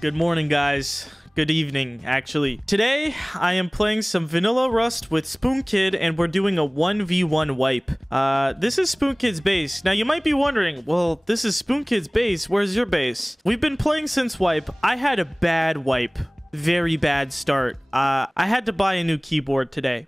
Good morning, guys. Good evening, actually. Today, I am playing some Vanilla Rust with Spoon Kid, and we're doing a 1v1 wipe. Uh, this is Spoon Kid's base. Now, you might be wondering, well, this is Spoon Kid's base. Where's your base? We've been playing since wipe. I had a bad wipe. Very bad start. Uh, I had to buy a new keyboard today.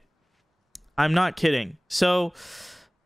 I'm not kidding. So,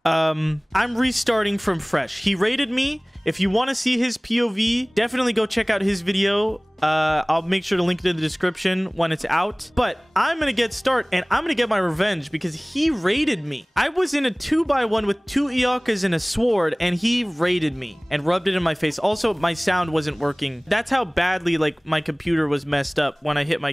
um, I'm restarting from fresh. He rated me. If you want to see his POV, definitely go check out his video. Uh, I'll make sure to link it in the description when it's out. But I'm going to get start and I'm going to get my revenge because he raided me. I was in a 2 by one with two Eokas and a sword and he raided me and rubbed it in my face. Also, my sound wasn't working. That's how badly like my computer was messed up when I hit my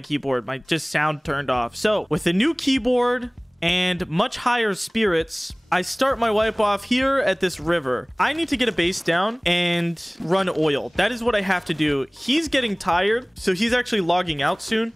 keyboard. My just sound turned off. So with a new keyboard, and much higher spirits, I start my wipe off here at this river. I need to get a base down and run oil. That is what I have to do. He's getting tired, so he's actually logging out soon.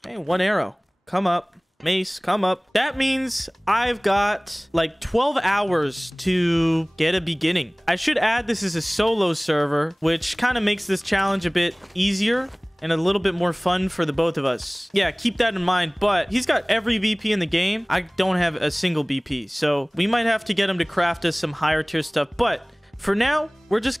Hey, one arrow. Come up. Mace, come up. That means I've got like 12 hours to get a beginning. I should add this is a solo server, which kind of makes this challenge a bit easier and a little bit more fun for the both of us. Yeah, keep that in mind. But he's got every BP in the game. I don't have a single BP. So we might have to get him to craft us some higher tier stuff. But for now, we're just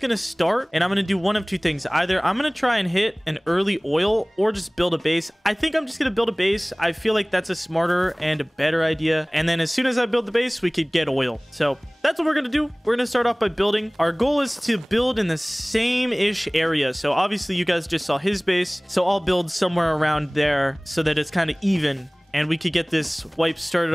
going to start and I'm going to do one of two things. Either I'm going to try and hit an early oil or just build a base. I think I'm just going to build a base. I feel like that's a smarter and a better idea. And then as soon as I build the base, we could get oil. So that's what we're going to do. We're going to start off by building. Our goal is to build in the same-ish area. So obviously you guys just saw his base. So I'll build somewhere around there so that it's kind of even and we could get this wipe started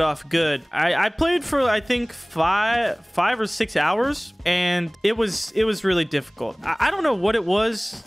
off good. I, I played for I think five five or six hours, and it was it was really difficult. I, I don't know what it was.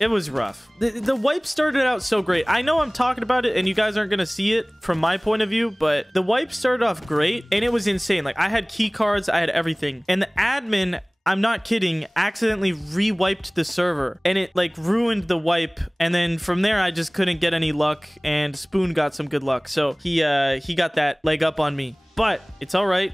It was rough. The, the wipe started out so great. I know I'm talking about it and you guys aren't going to see it from my point of view, but the wipe started off great and it was insane. Like I had key cards, I had everything. And the admin I'm not kidding, accidentally re-wiped the server and it like ruined the wipe. And then from there, I just couldn't get any luck and Spoon got some good luck. So he, uh, he got that leg up on me, but it's all right.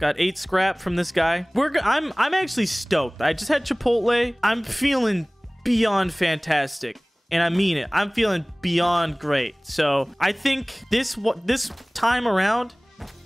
Got eight scrap from this guy. We're I'm I'm actually stoked. I just had Chipotle. I'm feeling beyond fantastic. And I mean it. I'm feeling beyond great. So I think this what this time around,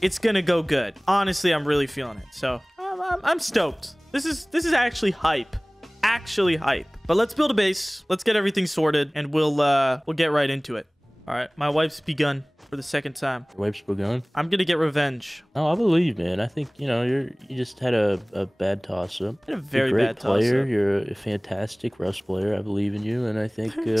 it's gonna go good. Honestly, I'm really feeling it. So I'm, I'm, I'm stoked. This is this is actually hype. Actually hype. But let's build a base. Let's get everything sorted and we'll uh we'll get right into it. All right, my wife's begun for the second time. Your wife's begun? I'm gonna get revenge. Oh, I believe, man. I think you know you're you just had a, a bad toss up. Had a very you're a great bad player. You're a fantastic Rust player. I believe in you, and I think Thanks,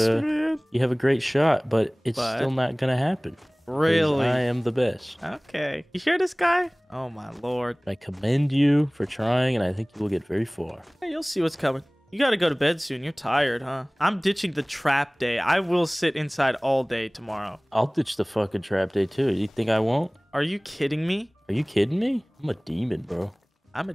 uh, you have a great shot. But it's But- still not gonna happen. Really? I am the best. Okay. You hear this guy? Oh my lord. I commend you for trying, and I think you will get very far. Hey, you'll see what's coming. You gotta go to bed soon. You're tired, huh? I'm ditching the trap day. I will sit inside all day tomorrow. I'll ditch the fucking trap day too. You think I won't? Are you kidding me? Are you kidding me? I'm a demon, bro. I'm a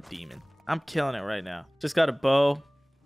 demon. I'm killing it right now. Just got a bow.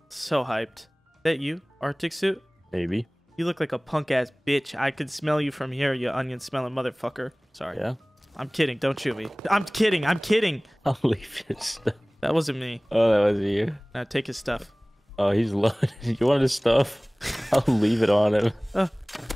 So hyped. That you? Arctic suit? Maybe. You look like a punk ass bitch. I could smell you from here, you onion smelling motherfucker. Sorry. Yeah. I'm kidding. Don't shoot me. I'm kidding. I'm kidding. I'll leave his stuff. That wasn't me. Oh, that was you. Now take his stuff. Oh, he's loaded. You want his stuff? I'll leave it on him. Uh,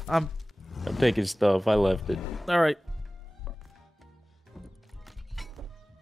I'm I'm taking stuff. I left it. all right.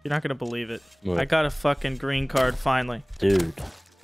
You're not gonna believe it. What? I got a fucking green card finally. Dude.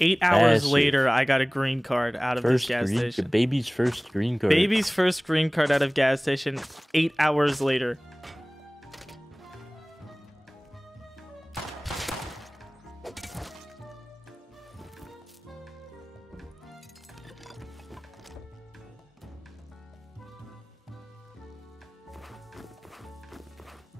Eight hours later, I got a green card out of First this gas green, station. baby's first green card. Baby's first green card out of gas station. Eight hours later.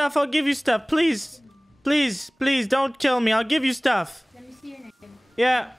Stuff. I'll give you stuff. Please. Please, please don't kill me. I'll give you stuff. Let me see your name. Yeah.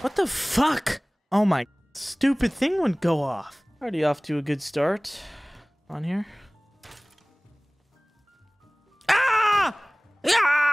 What the fuck? Oh my stupid thing would go off. Already off to a good start on here. Ah! Ah!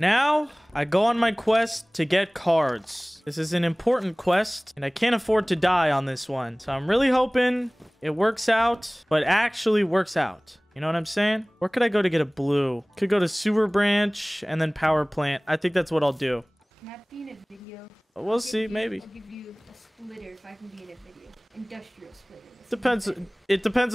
Now, I go on my quest to get cards. This is an important quest, and I can't afford to die on this one. So I'm really hoping it works out, but actually works out. You know what I'm saying? Where could I go to get a blue? Could go to sewer branch and then power plant. I think that's what I'll do. Can I be in a video? We'll I'll see, you- maybe. I'll give you a splitter if I can be in a video. Industrial splitter. That's Depends. It depends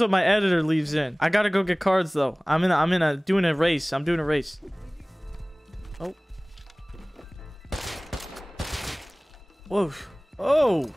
what my editor leaves in. I gotta go get cards though. I'm in. A, I'm in a doing a race. I'm doing a race. Whoa. Oh.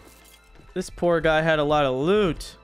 This poor guy had a lot of loot.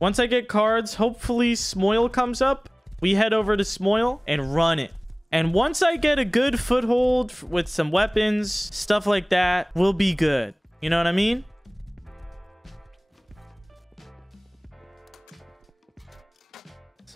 Once I get cards, hopefully Smoil comes up. We head over to Smoil and run it. And once I get a good foothold with some weapons, stuff like that, we'll be good. You know what I mean?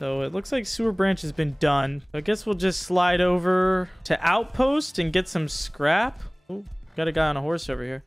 So it looks like sewer branch has been done. I guess we'll just slide over to outpost and get some scrap. Got a guy on a horse over here.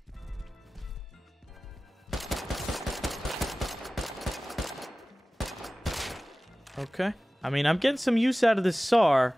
Okay. I mean, I'm getting some use out of this SAR.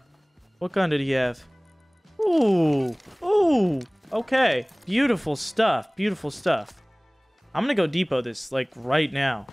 What gun did he have? Ooh. Ooh. Okay. Beautiful stuff. Beautiful stuff. I'm gonna go depot this, like, right now.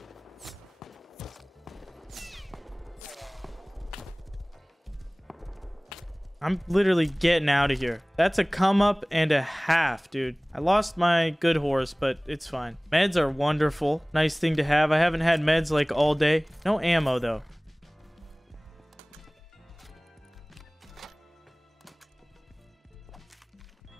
I'm literally getting out of here. That's a come up and a half, dude. I lost my good horse, but it's fine. Meds are wonderful. Nice thing to have. I haven't had meds like all day. No ammo, though.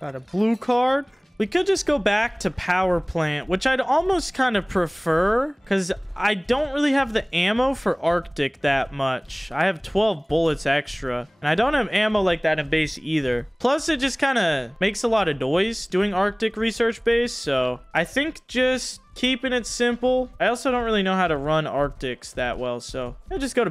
Got a blue card. We could just go back to power plant, which I'd almost kind of prefer because I don't really have the ammo for Arctic that much. I have 12 bullets extra and I don't have ammo like that in base either. Plus it just kind of makes a lot of noise doing Arctic research base. So I think just keeping it simple. I also don't really know how to run Arctics that well. So I'll just go to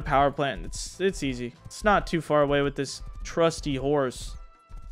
power plant. It's, it's easy. It's not too far away with this trusty horse.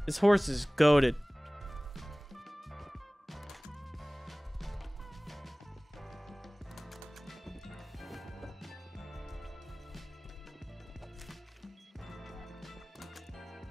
This horse is goaded.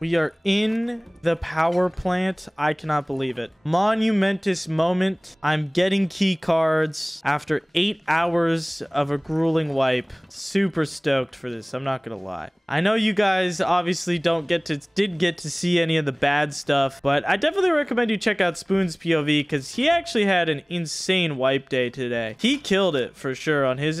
We are in the power plant. I cannot believe it. Monumentous moment. I'm getting key cards after eight hours of a grueling wipe. Super stoked for this. I'm not gonna lie. I know you guys obviously don't get to did get to see any of the bad stuff, but I definitely recommend you check out Spoon's POV because he actually had an insane wipe day today. He killed it for sure on his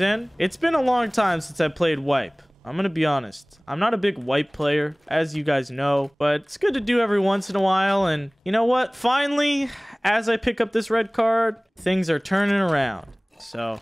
end. It's been a long time since I played wipe. I'm gonna be honest. I'm not a big wipe player, as you guys know, but it's good to do every once in a while. And you know what? Finally, as I pick up this red card, things are turning around. So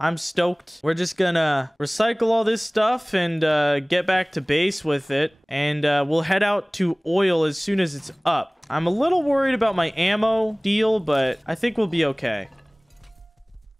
I'm stoked. We're just gonna recycle all this stuff and uh, get back to base with it. And uh, we'll head out to oil as soon as it's up. I'm a little worried about my ammo deal, but I think we'll be okay.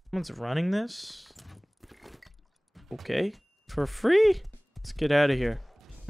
Someone's running this? Okay. For free? Let's get out of here.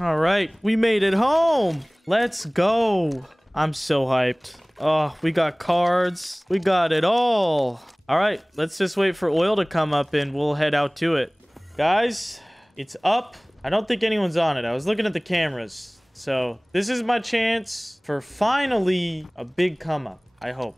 All right, we made it home. Let's go. I'm so hyped. Oh, we got cards. We got it all. All right, let's just wait for oil to come up and we'll head out to it. Guys, it's up. I don't think anyone's on it. I was looking at the cameras. So this is my chance for finally a big come up, I hope.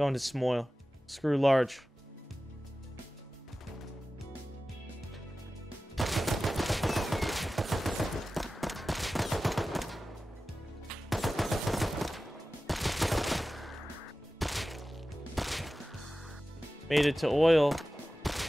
Going to Smoil. Screw large. Made it to oil.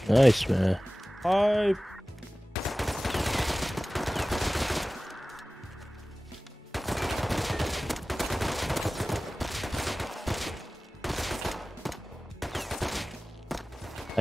Nice, man. Hype.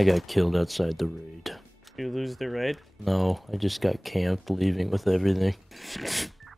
I got killed outside the raid. You lose the raid. No, I just got camped leaving with everything.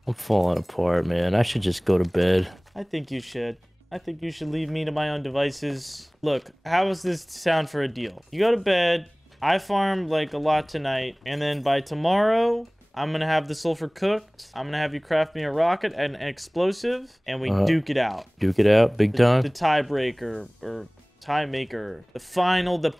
I'm falling apart, man. I should just go to bed. I think you should. I think you should leave me to my own devices. Look, how does this sound for a deal? You go to bed, I farm like a lot tonight, and then by tomorrow, I'm gonna have the sulfur cooked. I'm gonna have you craft me a rocket and an explosive, and we Uh-huh. duke it out. Duke it out, big The, time. the tiebreaker or Time maker. The final, the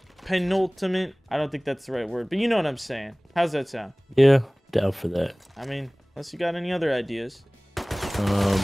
penultimate. I don't think that's the right word, but you know what I'm saying. How's that sound? Yeah, down for that. I mean, unless you got any other ideas. Um,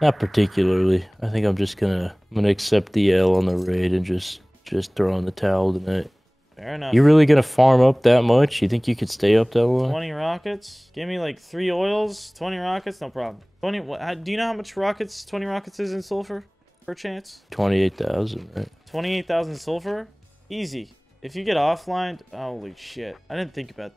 not particularly. I think I'm just gonna I'm gonna accept the L on the raid and just just throw in the towel tonight. Fair enough. You really gonna farm up that much? You think you could stay up that long? 20 rockets. Give me like three oils. 20 rockets, no problem. Twenty. What, do you know how much rockets 20 rockets is in sulfur per chance? Twenty-eight thousand, right? 28,000 sulfur? Easy. If you get offline, holy shit. I didn't think about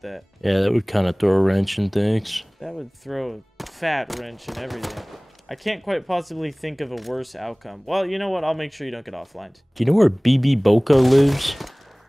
that. Yeah, that would kind of throw a wrench in things. That would throw a fat wrench in everything. I can't quite possibly think of a worse outcome. Well, you know what? I'll make sure you don't get offline. Do you know where BB Boca lives?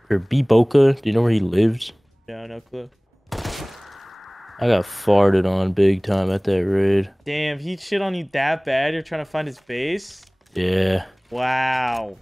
Or B Boca? Do you know where he lives? No, no clue. I got farted on big time at that raid. Damn, he shit on you that bad? You're trying to find his base? Yeah. Wow.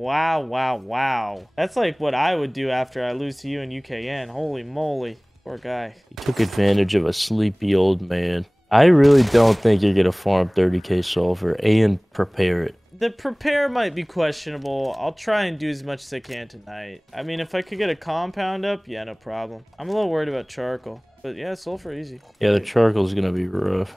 Wow, wow, wow. That's like what I would do after I lose to you in UKN. Holy moly. Poor guy. He took advantage of a sleepy old man. I really don't think you're gonna farm 30k sulfur and prepare it. The prepare might be questionable. I'll try and do as much as I can tonight. I mean, if I could get a compound up, yeah, no problem. I'm a little worried about charcoal. But yeah, sulfur easy. Yeah, the charcoal's gonna be rough.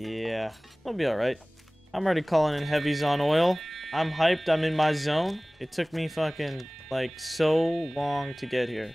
Yeah, it'll be alright. I'm already calling in heavies on oil. I'm hyped. I'm in my zone. It took me fucking, like, so long to get here.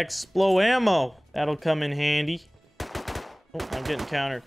Explo ammo. That'll come in handy. Oh, I'm getting countered.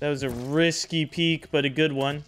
That was a risky peek, but a good one.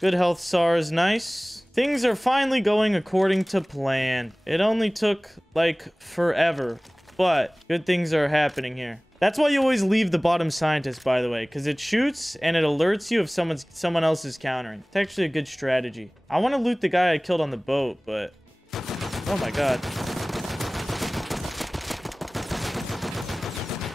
Good health SAR is nice. Things are finally going according to plan. It only took, like, forever. But good things are happening here. That's why you always leave the bottom scientist, by the way, because it shoots and it alerts you if someone's someone else is countering. It's actually a good strategy. I want to loot the guy I killed on the boat, but oh my god.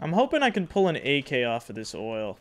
I'm hoping I can pull an AK off of this oil.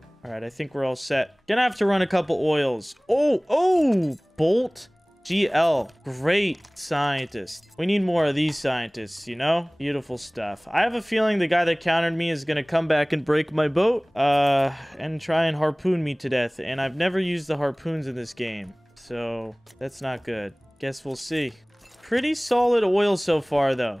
All right, I think we're all set. Gonna have to run a couple oils. Oh, oh, Bolt GL. Great scientist. We need more of these scientists, you know? Beautiful stuff. I have a feeling the guy that countered me is gonna come back and break my boat, uh, and try and harpoon me to death. And I've never used the harpoons in this game, so that's not good. Guess we'll see. Pretty solid oil so far, though.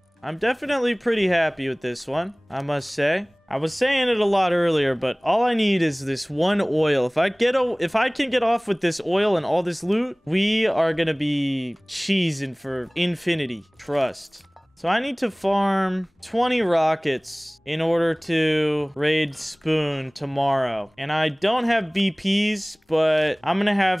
I'm definitely pretty happy with this one, I must say. I was saying it a lot earlier, but all I need is this one oil. If I get a, if I can get off with this oil and all this loot, we are gonna be cheesing for infinity. Trust. So I need to farm 20 rockets in order to raid Spoon tomorrow. And I don't have BPs, but I'm going to have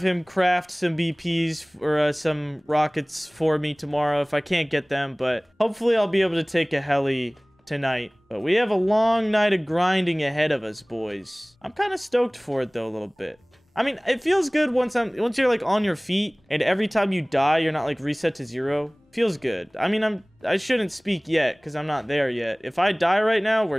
him craft some BPs or uh, some rockets for me tomorrow if I can't get them. But hopefully I'll be able to take a heli tonight. But we have a long night of grinding ahead of us, boys. I'm kind of stoked for it, though, a little bit. I mean, it feels good once I'm once you're like on your feet and every time you die, you're not like reset to zero. Feels good. I mean, I'm I shouldn't speak yet because I'm not there yet. If I die right now, we're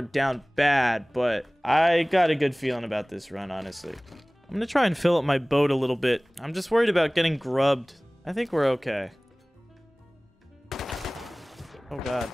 down bad, but I got a good feeling about this run, honestly. I'm gonna try and fill up my boat a little bit. I'm just worried about getting grubbed. I think we're okay. Oh god.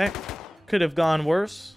Okay. Could have gone worse.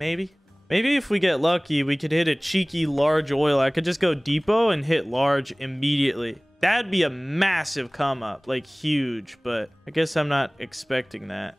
Maybe. Maybe if we get lucky, we could hit a cheeky large oil. I could just go depot and hit large immediately. That'd be a massive come up. Like, huge. But I guess I'm not expecting that.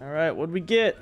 All right, what'd we get?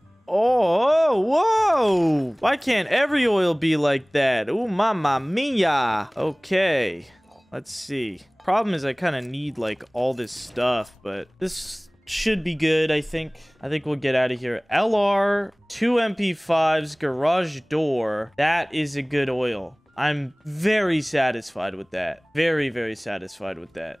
Oh, whoa! Why can't every oil be like that? Ooh, mamma mia! Okay, let's see. Problem is I kind of need, like, all this stuff, but this should be good, I think. I think we'll get out of here. LR, two MP5s, garage door. That is a good oil. I'm very satisfied with that. Very, very satisfied with that.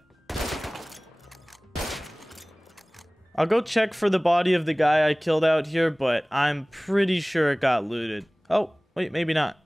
I'll go check for the body of the guy I killed out here, but I'm pretty sure it got looted. Oh, wait, maybe not.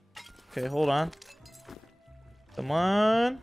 Okay, hold on. Come on.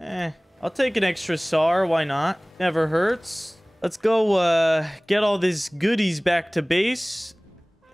Eh, I'll take an extra SAR, why not? Never hurts. Let's go uh, get all these goodies back to base.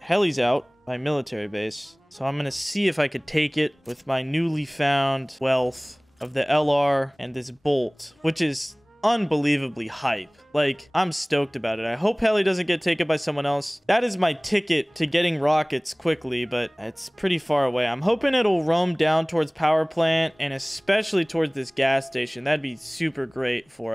Heli's out by military base. So I'm going to see if I could take it with my newly found wealth of the LR and this bolt, which is unbelievably hype. Like, I'm stoked about it. I hope Heli doesn't get taken by someone else. That is my ticket to getting rockets quickly, but it's pretty far away. I'm hoping it'll roam down towards power plant and especially towards this gas station. That'd be super great for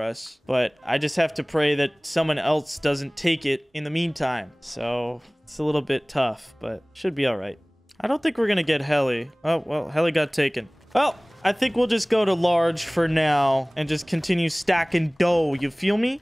us. But I just have to pray that someone else doesn't take it in the meantime. So it's a little bit tough, but should be all right. I don't think we're going to get Heli. Oh, well, Heli got taken. Well, I think we'll just go to large for now and just continue stacking dough. You feel me?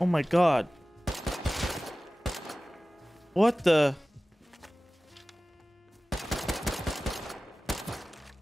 Oh my god. What the?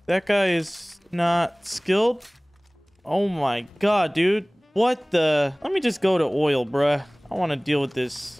That guy is not skilled? Oh my god, dude. What the? Let me just go to oil, bruh. I want to deal with this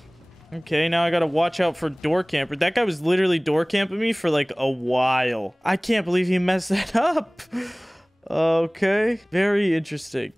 Okay, now I gotta watch out for door camper. That guy was literally door camping me for like a while. I can't believe he messed that up. okay, very interesting.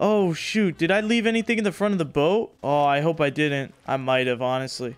Oh, shoot. Did I leave anything in the front of the boat? Oh, I hope I didn't. I might have, honestly.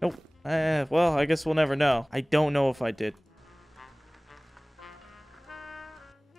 Nope. Eh, well, I guess we'll never know. I don't know if I did.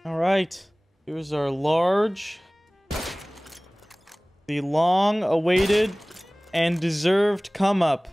All right. Here's our large. The long-awaited and deserved come up.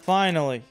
Finally.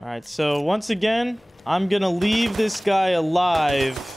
Alright, so once again, I'm gonna leave this guy alive.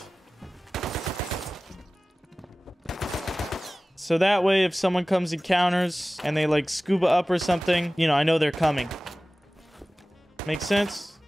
So that way, if someone comes and counters and they like scuba up or something, you know, I know they're coming. Make sense?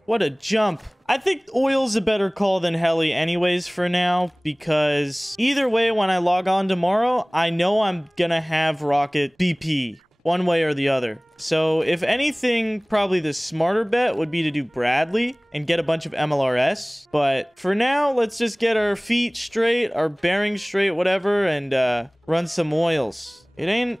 What a jump. I think oil's a better call than heli anyways for now because either way when I log on tomorrow, I know I'm gonna have rocket BP one way or the other. So if anything, probably the smarter bet would be to do Bradley and get a bunch of MLRS. But for now, let's just get our feet straight, our bearings straight, whatever, and uh, run some oils. It ain't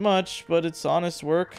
much, but it's honest work.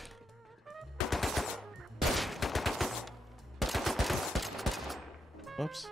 Whoops.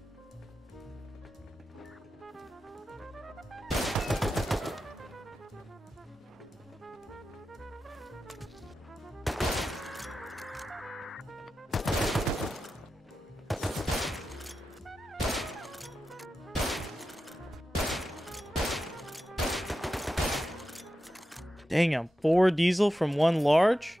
Dang, I'm four diesel from one large?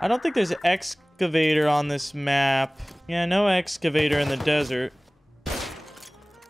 I don't think there's an excavator on this map. Yeah, no excavator in the desert.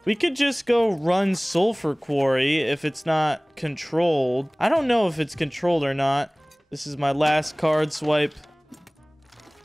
We could just go run sulfur quarry if it's not controlled. I don't know if it's controlled or not. This is my last card swipe.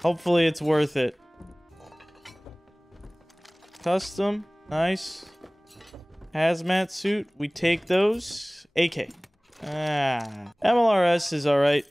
Hopefully it's worth it. Custom. Nice. Hazmat suit. We take those. AK. Ah, MLRS is alright.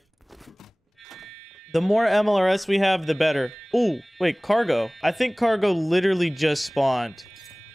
The more MLRS we have, the better. Ooh, wait, cargo. I think cargo literally just spawned.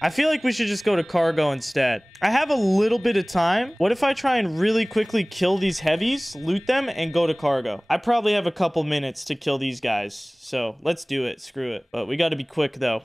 I feel like we should just go to cargo instead. I have a little bit of time. What if I try and really quickly kill these heavies, loot them, and go to cargo? I probably have a couple minutes to kill these guys. So let's do it. Screw it. But we got to be quick, though.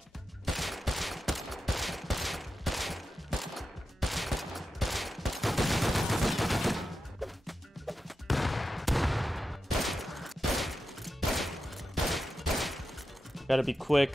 Gotta be quick.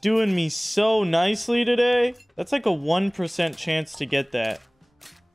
Doing me so nicely today. That's like a 1% chance to get that.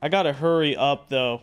I gotta hurry up, though.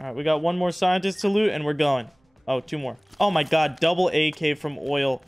Alright, we got one more scientist to loot, and we're going. Oh, two more. Oh my god, double AK from oil.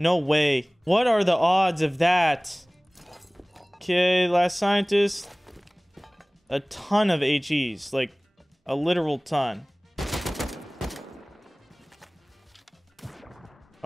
No way. What are the odds of that? Okay, last scientist. A ton of HEs. Like, a literal ton.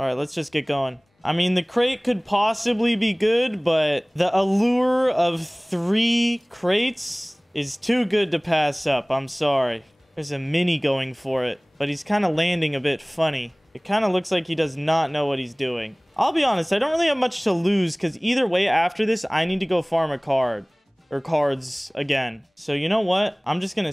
Alright, let's just get going. I mean, the crate could possibly be good, but the allure of three crates is too good to pass up. I'm sorry. There's a mini going for it, but he's kind of landing a bit funny. It kind of looks like he does not know what he's doing. I'll be honest, I don't really have much to lose because either way after this, I need to go farm a card or cards again. So you know what? I'm just going to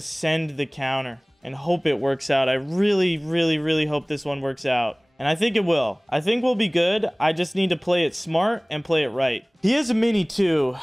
send the counter and hope it works out. I really, really, really hope this one works out. And I think it will. I think we'll be good. I just need to play it smart and play it right. He has a mini too.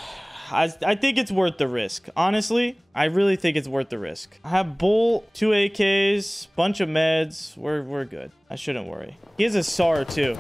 I, I think it's worth the risk. Honestly, I really think it's worth the risk. I have Bolt, two AKs, bunch of meds. We're, we're good. I shouldn't worry. He has a SAR too.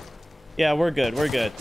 Yeah, we're good. We're good.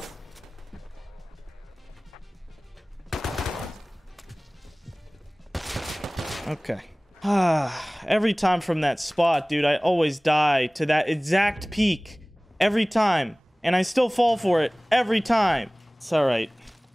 Okay. Every time from that spot, dude, I always die to that exact peak. Every time. And I still fall for it every time. It's alright.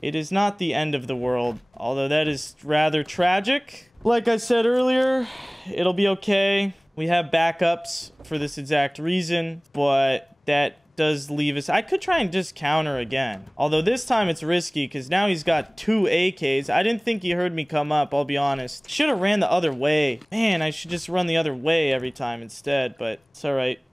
It is not the end of the world, although that is rather tragic. Like I said earlier, it'll be okay. We have backups for this exact reason, but that does leave us. I could try and just counter again. Although this time it's risky because now he's got two AKs. I didn't think he heard me come up, I'll be honest. Should have ran the other way. Man, I should just run the other way every time instead, but it's all right.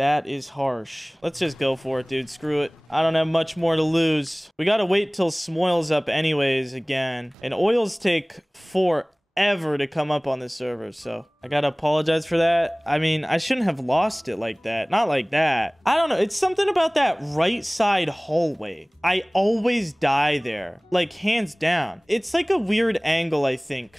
That is harsh. Let's just go for it, dude. Screw it. I don't have much more to lose. We gotta wait till Smoil's up anyways again. And oils take forever to come up on this server, so I gotta apologize for that. I mean, I shouldn't have lost it like that. Not like that. I don't know. It's something about that right side hallway. I always die there, like hands down. It's like a weird angle, I think,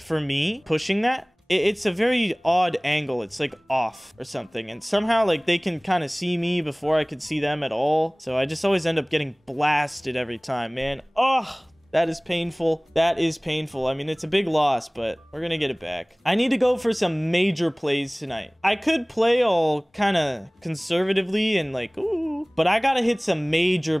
for me pushing that it's a very odd angle. It's like off or something. And somehow like they can kind of see me before I could see them at all. So I just always end up getting blasted every time, man. Oh, that is painful. That is painful. I mean, it's a big loss, but we're going to get it back. I need to go for some major plays tonight. I could play all kind of conservatively and like, ooh, but I got to hit some major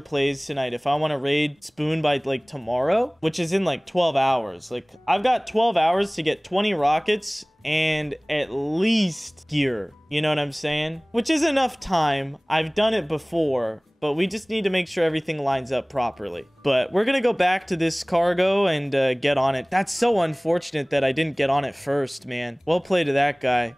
plays tonight if I want to raid Spoon by like tomorrow, which is in like 12 hours. Like I've got 12 hours to get 20 rockets and at least gear. You know what I'm saying? Which is enough time. I've done it before, but we just need to make sure everything lines up properly. But we're gonna go back to this cargo and uh, get on it. That's so unfortunate that I didn't get on it first, man. Well played to that guy.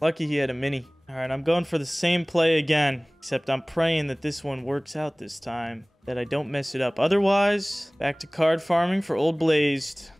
Lucky he had a mini. All right, I'm going for the same play again, except I'm praying that this one works out this time, that I don't mess it up. Otherwise, back to card farming for Old Blazed.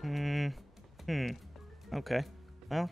Hmm. Hmm. Okay. Well,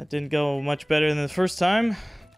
that didn't go much better than the first time.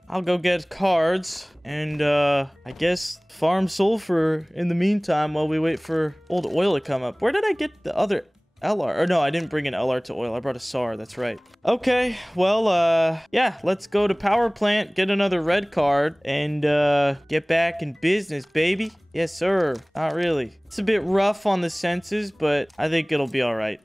I'll go get cards and uh, I guess farm sulfur in the meantime while we wait for old oil to come up. Where did I get the other LR? Or no, I didn't bring an LR to oil. I brought a SAR. That's right. Okay, well, uh, yeah, let's go to power plant, get another red card, and uh, get back in business, baby. Yes, sir. Not really. It's a bit rough on the senses, but I think it'll be all right.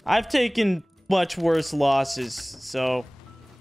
I've taken much worse losses, so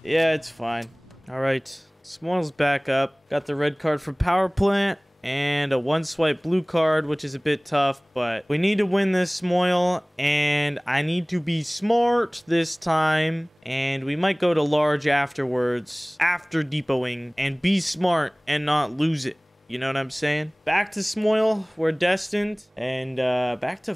yeah, it's fine. All right. Smoil's back up. Got the red card from Power Plant and a one swipe blue card, which is a bit tough, but we need to win this Smoil, and I need to be smart this time, and we might go to large afterwards, after depoting, and be smart and not lose it. You know what I'm saying? Back to Smoil, we're destined, and uh, back to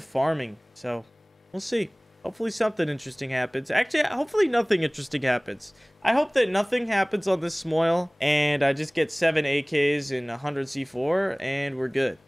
farming, so we'll see. Hopefully something interesting happens. Actually, hopefully nothing interesting happens. I hope that nothing happens on this Smoil, and I just get 7 AKs and 100 C4, and we're good.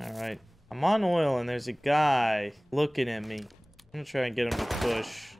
Alright. I'm on oil, and there's a guy looking at me. I'm gonna try and get him to push.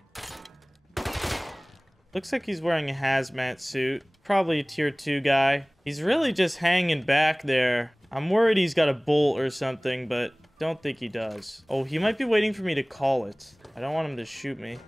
Looks like he's wearing a hazmat suit. Probably a tier 2 guy. He's really just hanging back there. I'm worried he's got a bolt or something, but don't think he does. Oh, he might be waiting for me to call it. I don't want him to shoot me.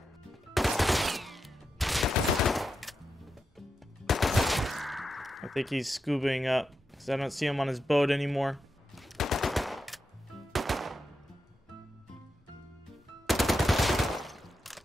I think he's scoobing up because I don't see him on his boat anymore.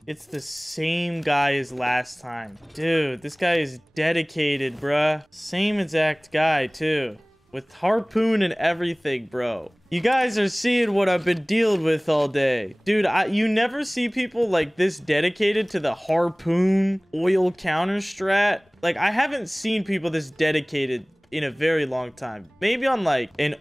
It's the same guy as last time. Dude, this guy is dedicated, bruh. Same exact guy, too. With harpoon and everything, bro. You guys are seeing what I've been dealing with all day. Dude, I, you never see people like this dedicated to the harpoon oil counter strat. Like, I haven't seen people this dedicated in a very long time. Maybe on like an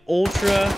ultra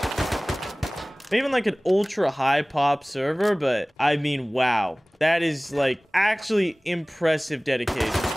maybe on like an ultra high pop server, but I mean, wow. That is like actually impressive dedication.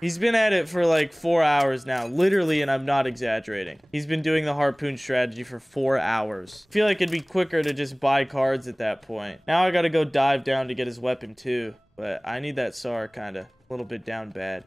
He's been at it for like four hours now, literally, and I'm not exaggerating. He's been doing the harpoon strategy for four hours. I feel like it'd be quicker to just buy cards at that point. Now I gotta go dive down to get his weapon too, but I need that SAR kinda a little bit down bad.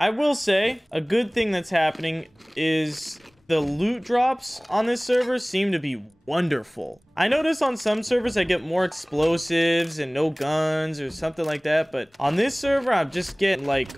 I will say, a good thing that's happening is the loot drops on this server seem to be wonderful. I notice on some servers I get more explosives and no guns or something like that, but on this server I'm just getting like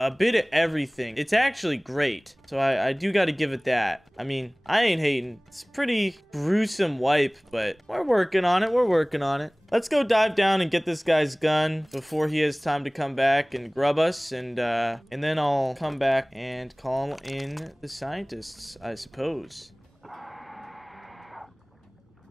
a bit of everything. It's actually great. So I, I do got to give it that. I mean, I ain't hating. It's pretty gruesome wipe, but we're working on it. We're working on it. Let's go dive down and get this guy's gun before he has time to come back and grub us. And, uh, and then I'll come back and call in the scientists, I suppose.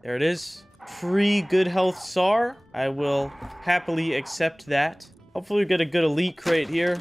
There it is. Free good health SAR. I will happily accept that. Hopefully we get a good elite crate here.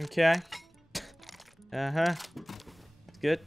Okay. Uh-huh. Good.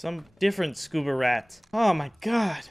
Some different scuba rat. Oh my god.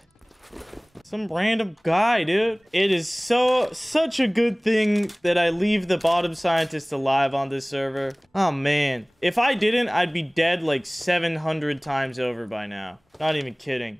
Some random guy, dude. It is so, such a good thing that I leave the bottom scientist alive on this server. Oh, man. If I didn't, I'd be dead like 700 times over by now. Not even kidding.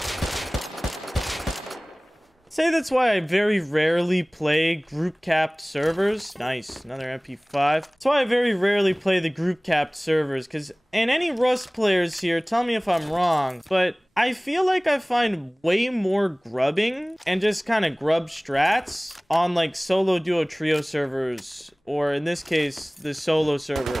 Say that's why I very rarely play group capped servers. Nice, another MP5. That's why I very rarely play the group capped servers, because, and any Rust players here, tell me if I'm wrong, but I feel like I find way more grubbing and just kind of grub strats on like solo duo trio servers, or in this case, the solo server.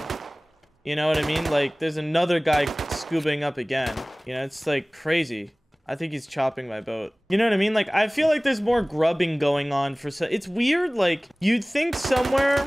You know what I mean? Like, there's another guy scooping up again. You know, it's like crazy. I think he's chopping my boat. You know what I mean? Like, I feel like there's more grubbing going on for so- It's weird, like, you'd think somewhere...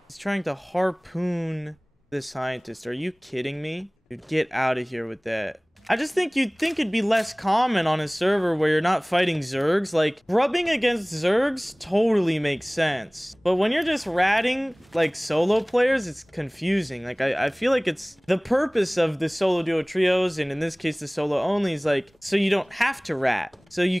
He's trying to harpoon the scientist. Are you kidding me? Dude, get out of here with that. I just think you'd think it'd be less common on a server where you're not fighting Zergs. Like, rubbing against Zergs totally makes sense. But when you're just ratting, like, solo players, it's confusing. Like, I, I feel like it's the purpose of the solo duo trios, and in this case, the solo only, is like, so you don't have to rat. So you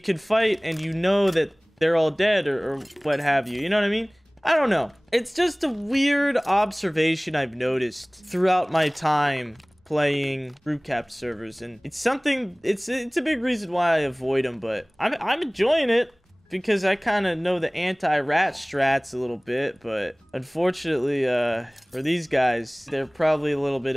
can fight and you know that they're all dead or, or what have you. You know what I mean? I don't know. It's just a weird observation I've noticed throughout my time playing group cap servers and it's something it's it's a big reason why I avoid them but I'm, I'm enjoying it because I kind of know the anti-rat strats a little bit but unfortunately uh for these guys they're probably a little bit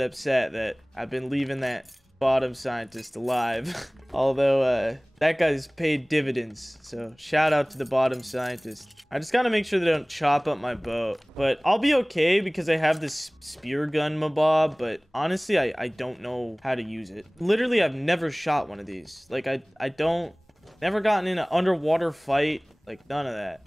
upset that I've been leaving that bottom scientist alive although uh that guy's paid dividends so shout out to the bottom scientist I just gotta make sure they don't chop up my boat. But I'll be okay because I have this spear gun mabob. But honestly, I, I don't know how to use it. Literally, I've never shot one of these. Like, I, I don't... Never gotten in an underwater fight. Like, none of that.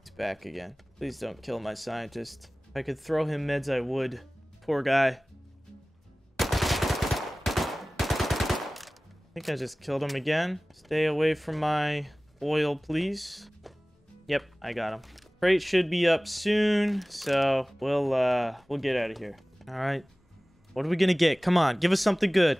He's back again. Please don't kill my scientist. If I could throw him meds, I would. Poor guy. Think I just killed him again. Stay away from my oil, please. Yep, I got him. Crate should be up soon, so we'll uh we'll get out of here. All right. What are we gonna get? Come on, give us something good.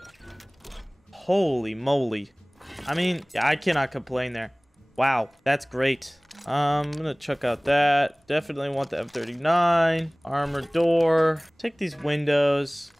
Holy moly. I mean, I cannot complain there. Wow, that's great. Um, I'm gonna check out that. Definitely want the M39. Armor door. Take these windows.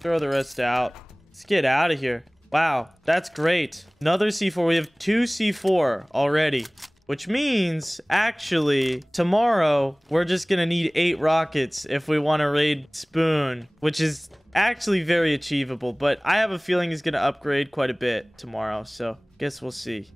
Throw the rest out. Let's get out of here. Wow, that's great. Another C4. We have two C4 already. Which means, actually, tomorrow, we're just gonna need eight rockets if we want to raid Spoon. Which is actually very achievable. But I have a feeling he's gonna upgrade quite a bit tomorrow. So, guess we'll see.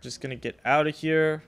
Just gonna get out of here.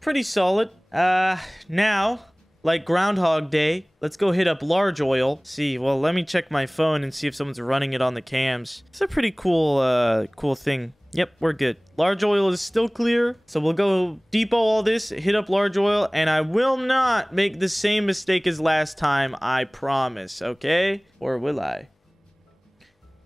Pretty solid. Uh, now, like Groundhog Day, let's go hit up Large Oil. See, well, let me check my phone and see if someone's running it on the cams. It's a pretty cool, uh, cool thing. Yep, we're good. Large oil is still clear. So we'll go depot all this, hit up large oil, and I will not make the same mistake as last time, I promise, okay? Or will I?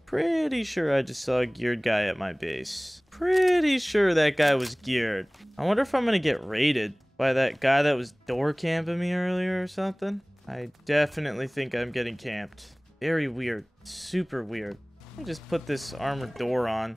Pretty sure I just saw a geared guy at my base. Pretty sure that guy was geared. I wonder if I'm gonna get raided by that guy that was door camping me earlier or something. I definitely think I'm getting camped. Very weird. Super weird. Just put this armored door on.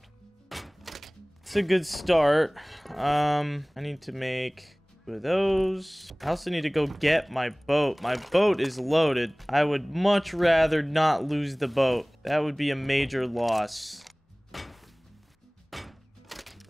It's a good start. Um, I need to make two of those. I also need to go get my boat. My boat is loaded. I would much rather not lose the boat. That would be a major loss.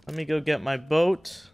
Let me go get my boat.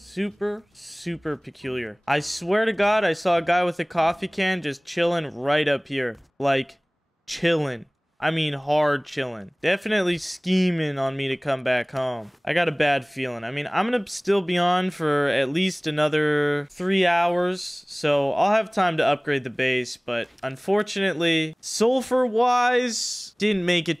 Super, super peculiar. I swear to God, I saw a guy with a coffee can just chilling right up here. Like, chilling. I mean, hard chilling. Definitely scheming on me to come back home. I got a bad feeling. I mean, I'm gonna still be on for at least another three hours, so I'll have time to upgrade the base, but unfortunately, sulfur-wise, didn't make it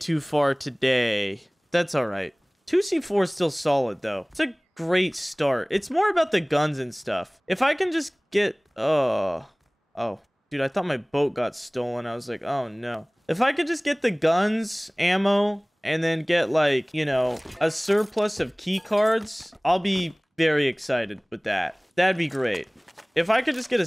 too far today. That's alright. 2C4 is still solid, though. It's a great start. It's more about the guns and stuff. If I can just get... Oh. Oh. Dude, I thought my boat got stolen. I was like, oh no. If I could just get the guns, ammo, and then get like, you know, a surplus of key cards, I'll be very excited with that. That'd be great. If I could just get a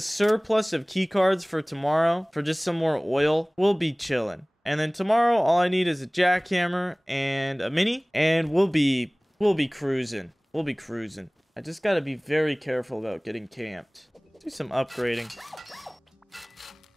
surplus of key cards for tomorrow, for just some more oil, we'll be chilling. And then tomorrow, all I need is a jackhammer and a mini, and we'll be, we'll be cruising. We'll be cruising. I just gotta be very careful about getting camped. Do some upgrading.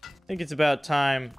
I think it's about time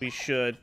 we should.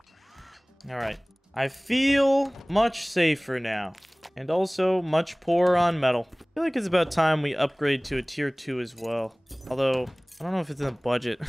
Alright. I feel much safer now. And also much poorer on metal. I feel like it's about time we upgrade to a tier 2 as well. Although, I don't know if it's in the budget.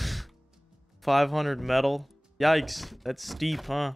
500 metal. Yikes. That's steep, huh?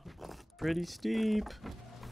Pretty steep.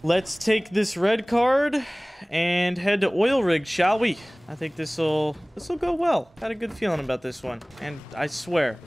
Let's take this red card and head to oil rig, shall we? I think this'll this'll go well. Got a good feeling about this one. And I swear,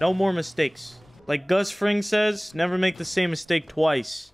no more mistakes. Like Gus Fring says, never make the same mistake twice.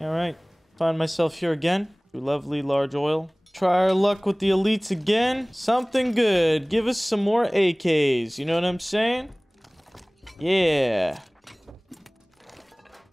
Alright, find myself here again. Lovely large oil. Try our luck with the elites again. Something good. Give us some more AKs. You know what I'm saying? Yeah.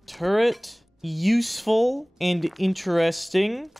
Turret. Useful and interesting.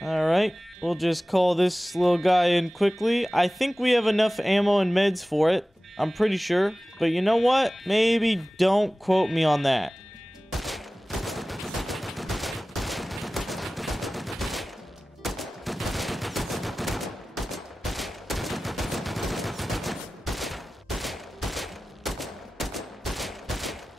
Alright. We'll just call this little guy in quickly. I think we have enough ammo and meds for it. I'm pretty sure. But you know what? Maybe don't quote me on that.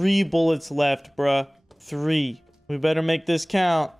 Three bullets left, bruh. Three. We better make this count.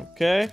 Okay.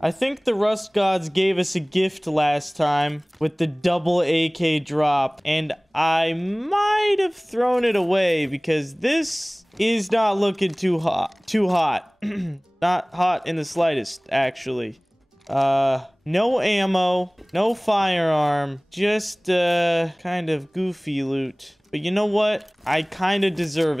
I think the Rust Gods gave us a gift last time with the double AK drop, and I might have thrown it away because this is not looking too hot. Too hot. not hot in the slightest, actually. Uh, no ammo, no firearm, just, uh, kind of goofy loot. But you know what? I kind of deserve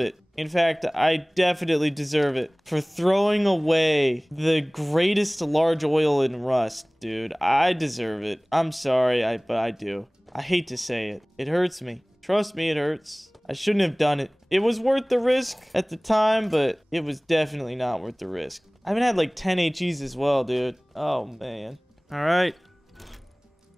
it. In fact, I definitely deserve it for throwing away the greatest large oil in Rust, dude. I deserve it. I'm sorry, I but I do. I hate to say it. It hurts me. Trust me, it hurts. I shouldn't have done it. It was worth the risk at the time, but it was definitely not worth the risk. I haven't had like 10 HEs as well, dude. Oh, man. All right.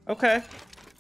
Okay.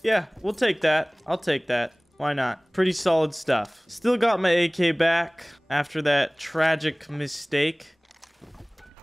Yeah, we'll take that. I'll take that. Why not? Pretty solid stuff. Still got my AK back after that tragic mistake.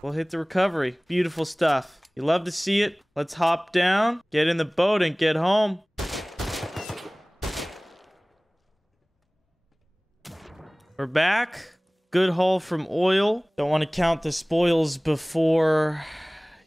We'll hit the recovery. Beautiful stuff. You love to see it. Let's hop down, get in the boat, and get home. We're back. Good haul from oil. Don't want to count the spoils before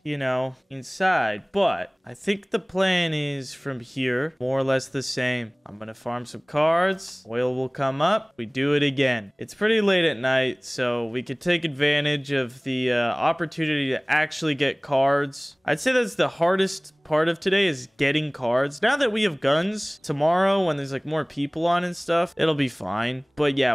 you know, inside. But I think the plan is from here, more or less the same. I'm going to farm some cards. Oil will come up. We do it again. It's pretty late at night, so we could take advantage of the uh, opportunity to actually get cards. I'd say that's the hardest part of today is getting cards. Now that we have guns, tomorrow when there's like more people on and stuff, it'll be fine. But yeah,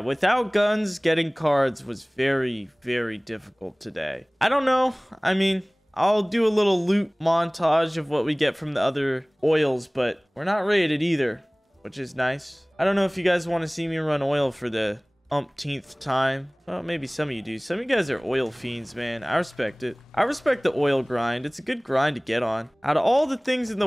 without guns, getting cards was very, very difficult today. I don't know. I mean, I'll do a little loot montage of what we get from the other oils, but we're not rated either, which is nice. I don't know if you guys want to see me run oil for the umpteenth time. Well, maybe some of you do. Some of you guys are oil fiends, man. I respect it. I respect the oil grind. It's a good grind to get on. Out of all the things in the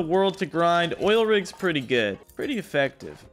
world to grind, oil rig's pretty good. Pretty effective.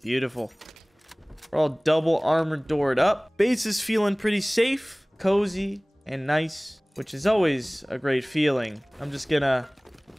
Beautiful. We're all double armored doored up. Base is feeling pretty safe, cozy, and nice which is always a great feeling. I'm just gonna,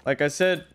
like I said,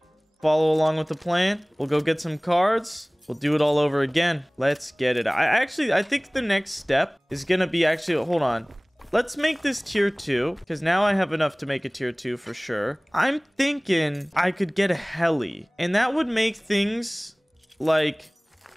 follow along with the plan. We'll go get some cards. We'll do it all over again. Let's get it. I actually, I think the next step is gonna be actually, hold on. Let's make this tier 2, because now I have enough to make a tier 2 for sure. I'm thinking I could get a heli, and that would make things like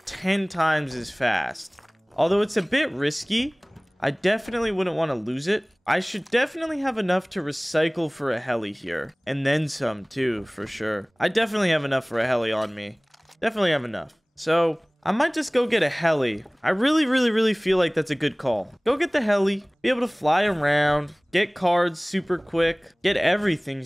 10 times as fast. Although it's a bit risky, I definitely wouldn't want to lose it. I should definitely have enough to recycle for a heli here. And then some too, for sure. I definitely have enough for a heli on me. Definitely have enough. So, I might just go get a heli. I really, really, really feel like that's a good call. Go get the heli, be able to fly around, get cards super quick, get everything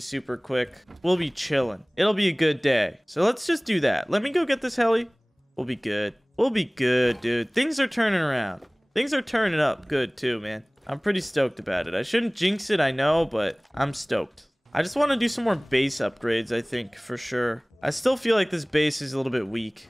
super quick. We'll be chilling. It'll be a good day. So let's just do that. Let me go get this heli. We'll be good. We'll be good, dude. Things are turning around. Things are turning up good too, man. I'm pretty stoked about it. I shouldn't jinx it, I know, but I'm stoked. I just want to do some more base upgrades, I think, for sure. I still feel like this base is a little bit weak.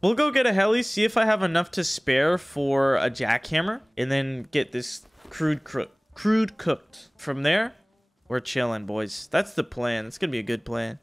We'll go get a heli, see if I have enough to spare for a jackhammer, and then get this crude crude cooked. From there, we're chilling, boys. That's the plan. It's going to be a good plan.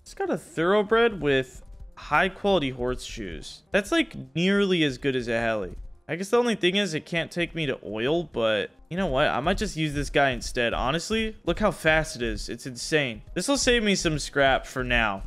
It's got a thoroughbred with high quality horseshoes. That's like nearly as good as a heli. I guess the only thing is it can't take me to oil, but you know what? I might just use this guy instead. Honestly, look how fast it is. It's insane. This will save me some scrap for now.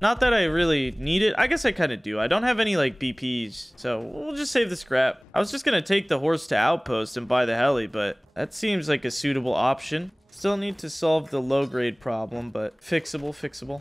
Not that I really need it. I guess I kind of do. I don't have any like BPs, so we'll just save the scrap. I was just going to take the horse to outpost and buy the heli, but that seems like a suitable option. Still need to solve the low grade problem, but fixable, fixable.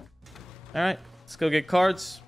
All right, let's go get cards.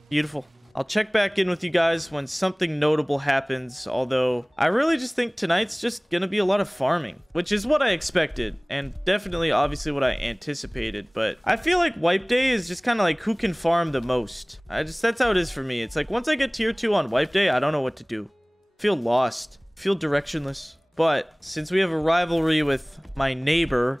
Beautiful. I'll check back in with you guys when something notable happens, although I really just think tonight's just gonna be a lot of farming, which is what I expected, and definitely obviously what I anticipated, but I feel like wipe day is just kind of like who can farm the most. I just, that's how it is for me. It's like once I get tier 2 on wipe day, I don't know what to do. feel lost, feel directionless. But since we have a rivalry with my neighbor,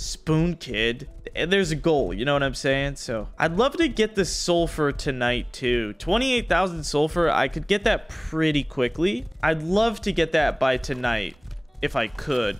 Spoon Kid. Eh, there's a goal, you know what I'm saying? So I'd love to get the sulfur tonight too. 28,000 sulfur, I could get that pretty quickly. I'd love to get that by tonight if I could.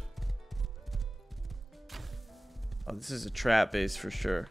Oh, this is a trap base for sure.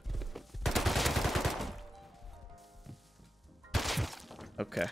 Okay.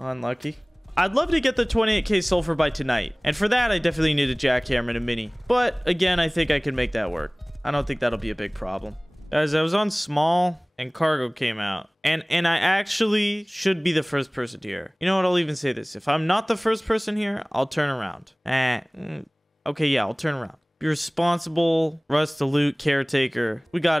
Unlucky. I'd love to get the 28k sulfur by tonight. And for that, I definitely need a jackhammer and a mini. But again, I think I can make that work. I don't think that'll be a big problem. Guys, I was on small and cargo came out. And and I actually should be the first person here. You know what? I'll even say this. If I'm not the first person here, I'll turn around. Eh, mm, okay, yeah, I'll turn around. Be responsible, Rust the loot, caretaker. We got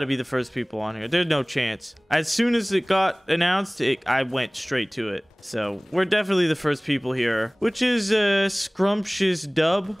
to be the first people on here. There's no chance. As soon as it got announced, it, I went straight to it. So we're definitely the first people here, which is a scrumptious dub.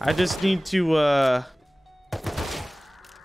I just need to, uh...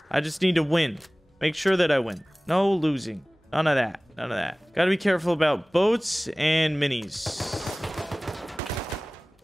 I just need to win. Make sure that I win. No losing. None of that. None of that. Gotta be careful about boats and minis.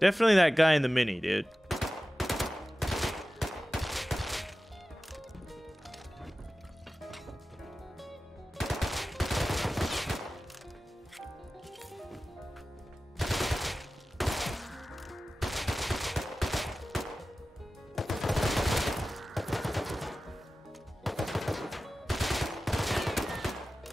Definitely that guy in the mini, dude.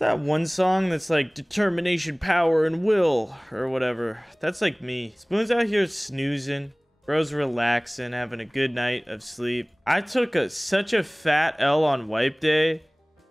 That one song that's like determination, power, and will, or whatever. That's like me. Spoon's out here snoozing. Bro's relaxing, having a good night of sleep. I took a such a fat L on wipe day.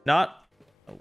Not oh.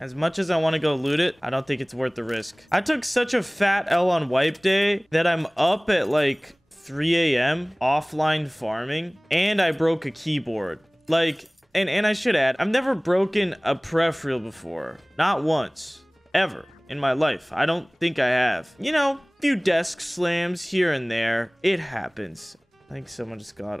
As much as I want to go loot it, I don't think it's worth the risk. I took such a fat L on wipe day that I'm up at like 3 a.m. offline farming and I broke a keyboard. Like, and, and I should add, I've never broken a pref reel before. Not once. Ever. In my life. I don't think I have. You know, few desk slams here and there. It happens. I think someone just got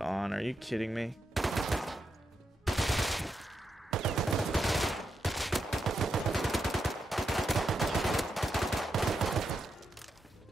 on. Are you kidding me?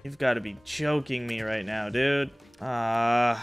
You've got to be joking me right now, dude. Ah, uh,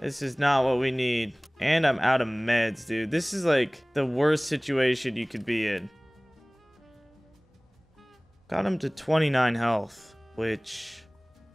this is not what we need. And I'm out of meds, dude. This is like the worst situation you could be in. Got him to 29 health, which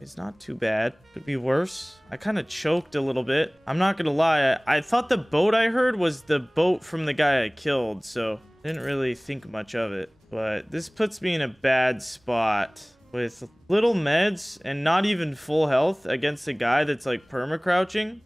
is not too bad. Could be worse. I kind of choked a little bit. I'm not going to lie. I, I thought the boat I heard was the boat from the guy I killed, so didn't really think much of it. But this puts me in a bad spot with little meds and not even full health against a guy that's like perma crouching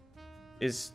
is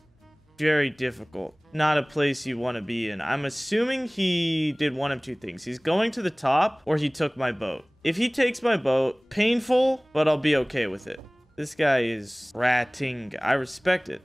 very difficult. Not a place you want to be in. I'm assuming he did one of two things. He's going to the top or he took my boat. If he takes my boat, painful, but I'll be okay with it. This guy is ratting. I respect it.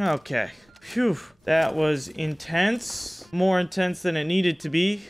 Okay. Phew. That was intense. More intense than it needed to be.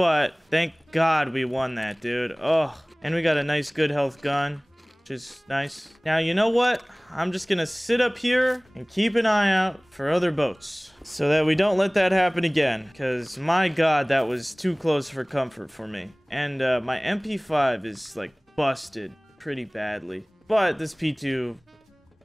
But thank God we won that, dude. Oh, and we got a nice good health gun, which is nice. Now, you know what? I'm just going to sit up here and keep an eye out for other boats so that we don't let that happen again. Because, my God, that was too close for comfort for me. And uh, my MP5 is, like, busted pretty badly. But this P2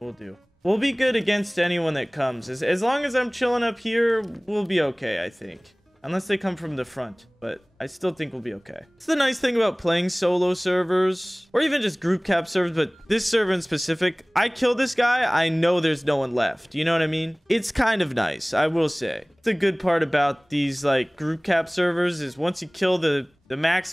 will do. We'll be good against anyone that comes. As, as long as I'm chilling up here, we'll be okay, I think. Unless they come from the front, but I still think we'll be okay. It's the nice thing about playing solo servers, or even just group cap servers, but this server in specific, I kill this guy, I know there's no one left. You know what I mean? It's kind of nice, I will say. The good part about these like group cap servers is once you kill the the max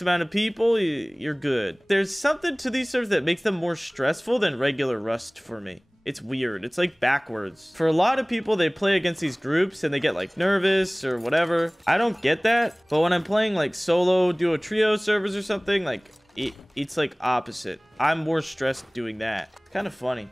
amount of people, you're good. There's something to these servers that makes them more stressful than regular Rust for me. It's weird. It's like backwards. For a lot of people, they play against these groups and they get like nervous or whatever. I don't get that. But when I'm playing like solo duo trio servers or something, like it, it's like opposite. I'm more stressed doing that. Kind of funny.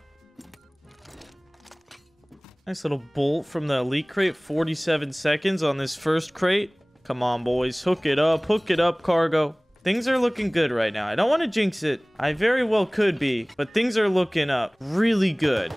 Nice little bolt from the elite crate. 47 seconds on this first crate. Come on, boys. Hook it up. Hook it up, cargo. Things are looking good right now. I don't want to jinx it. I very well could be, but things are looking up really good.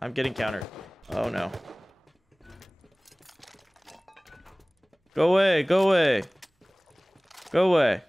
I'm getting countered. Oh, no. Go away. Go away. Go away.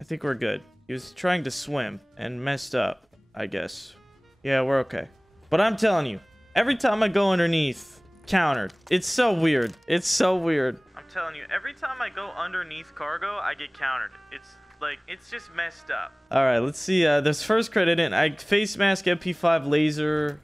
I think we're good. He was trying to swim and messed up, I guess. Yeah, we're okay. But I'm telling you, every time I go underneath, countered. It's so weird. It's so weird telling you, every time I go underneath cargo, I get countered. It's like, it's just messed up. All right, let's see. Uh, this first credit in, I face mask, MP5, laser.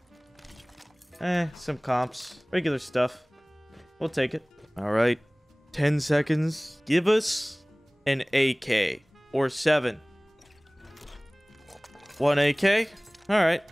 Eh, some comps. Regular stuff. We'll take it. All right. 10 seconds. Give us an AK. Or 7. One AK. All right.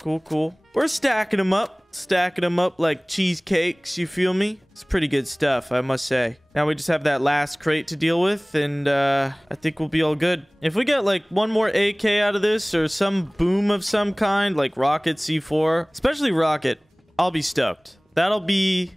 Cool, cool. We're stacking them up stacking them up like cheesecakes, you feel me? It's pretty good stuff, I must say. Now we just have that last crate to deal with, and uh, I think we'll be all good. If we get like one more AK out of this, or some boom of some kind, like Rocket C4, especially Rocket, I'll be stoked. That'll be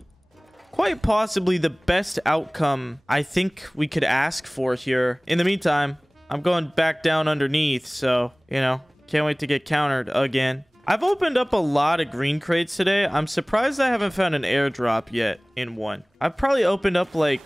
quite possibly the best outcome I think we could ask for here. In the meantime, I'm going back down underneath, so, you know, can't wait to get countered again. I've opened up a lot of green crates today. I'm surprised I haven't found an airdrop yet in one. I've probably opened up like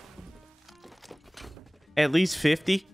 at least 50,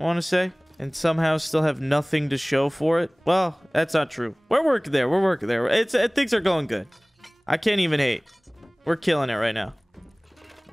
I want to say, and somehow still have nothing to show for it. Well, that's not true. We're working there. We're working there. It's it, Things are going good. I can't even hate. We're killing it right now.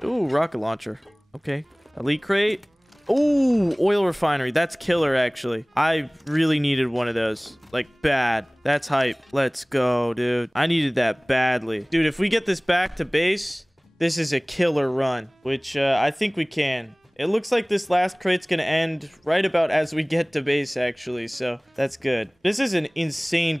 Ooh, rocket launcher. Okay. Elite crate. Ooh, oil refinery. That's killer, actually. I really needed one of those. Like, bad. That's hype. Let's go, dude. I needed that badly. Dude, if we get this back to base, this is a killer run, which uh, I think we can. It looks like this last crate's gonna end right about as we get to base, actually, so that's good. This is an insane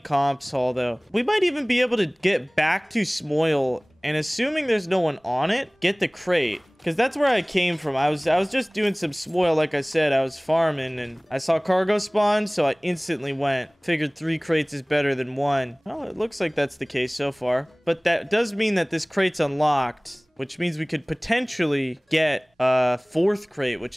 comps haul, though. We might even be able to get back to Smoil, and assuming there's no one on it, get the crate. Because that's where I came from. I was I was just doing some spoil, like I said. I was farming, and I saw cargo spawn, so I instantly went. Figured three crates is better than one. Well, it looks like that's the case so far. But that does mean that this crate's unlocked which means we could potentially get a fourth crate, which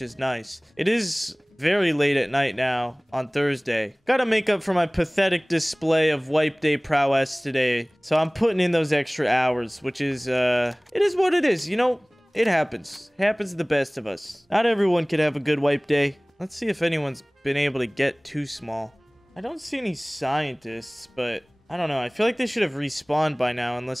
is nice. It is very late at night now on Thursday. Gotta make up for my pathetic display of wipe day prowess today. So I'm putting in those extra hours, which is, uh, it is what it is. You know, it happens. It happens to the best of us. Not everyone could have a good wipe day. Let's see if anyone's been able to get too small. I don't see any scientists, but I don't know. I feel like they should have respawned by now unless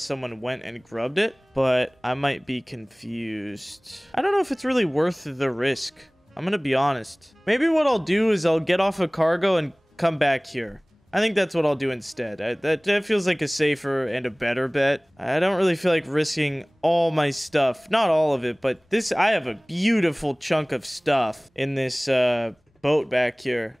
someone went and grubbed it. But I might be confused. I don't know if it's really worth the risk. I'm going to be honest. Maybe what I'll do is I'll get off a cargo and come back here. I think that's what I'll do instead. I, that, that feels like a safer and a better bet. I don't really feel like risking all my stuff. Not all of it, but this... I have a beautiful chunk of stuff in this uh, boat back here.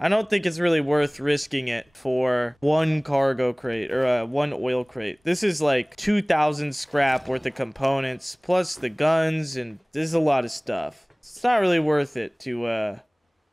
I don't think it's really worth risking it for one cargo crate or uh, one oil crate. This is like 2,000 scrap worth of components plus the guns and there's a lot of stuff. It's not really worth it to uh,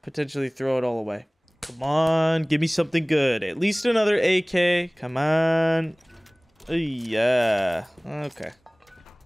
potentially throw it all away. Come on, give me something good. At least another AK. Come on. Yeah. Okay.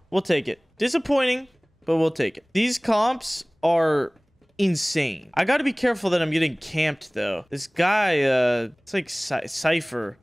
We'll take it. Disappointing, but we'll take it. These comps are insane. I gotta be careful that I'm getting camped, though. This guy, uh, it's like Cypher.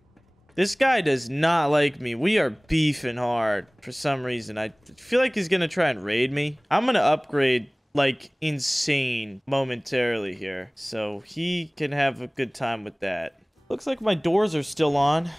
This guy does not like me. We are beefing hard for some reason. I feel like he's gonna try and raid me. I'm gonna upgrade like insane momentarily here. So he can have a good time with that. Looks like my doors are still on.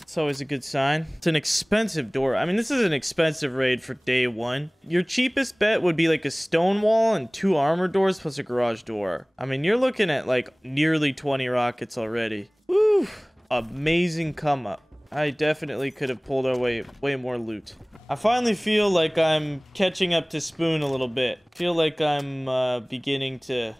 It's always a good sign. It's an expensive door. I mean, this is an expensive raid for day one. Your cheapest bet would be like a stone wall and two armor doors plus a garage door. I mean, you're looking at like nearly 20 rockets already. Woo! Amazing come up. I definitely could have pulled our way, way more loot. I finally feel like I'm catching up to Spoon a little bit. Feel like I'm uh, beginning to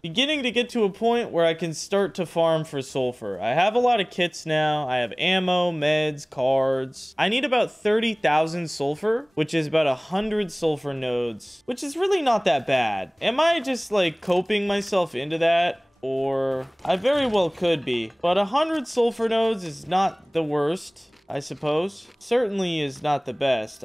beginning to get to a point where I can start to farm for sulfur. I have a lot of kits now. I have ammo, meds, cards. I need about 30,000 sulfur, which is about 100 sulfur nodes, which is really not that bad. Am I just like coping myself into that? or I very well could be. But 100 sulfur nodes is not the worst. I suppose. Certainly is not the best,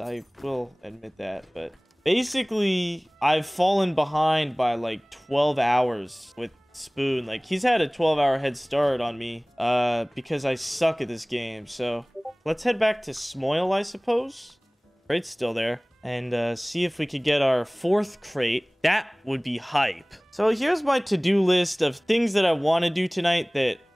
I will admit that, but basically, I've fallen behind by like 12 hours with Spoon. Like, he's had a 12-hour head start on me uh, because I suck at this game, so let's head back to Smoil, I suppose. Crate's still there. And uh, see if we could get our fourth crate. That would be hype. So here's my to-do list of things that I want to do tonight that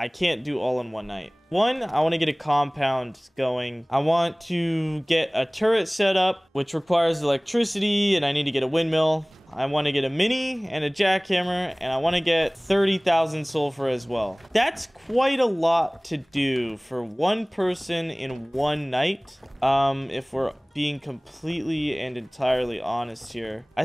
I can't do all in one night. One, I want to get a compound going. I want to get a turret set up, which requires electricity, and I need to get a windmill. I want to get a mini and a jackhammer, and I want to get 30,000 sulfur as well. That's quite a lot to do for one person in one night, um, if we're being completely and entirely honest here. I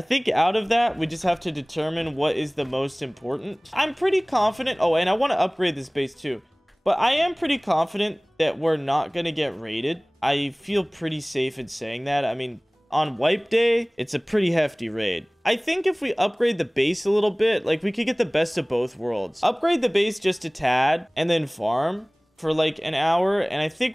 think out of that, we just have to determine what is the most important. I'm pretty confident. Oh, and I want to upgrade this base too. But I am pretty confident that we're not going to get raided. I feel pretty safe in saying that. I mean, on wipe day, it's a pretty hefty raid. I think if we upgrade the base a little bit, like we could get the best of both worlds. Upgrade the base just a tad and then farm for like an hour and I think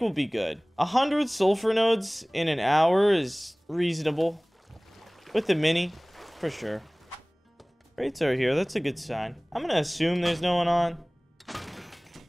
we'll be good. A hundred sulfur nodes in an hour is reasonable. With the mini, for sure. Rates are here, that's a good sign. I'm gonna assume there's no one on.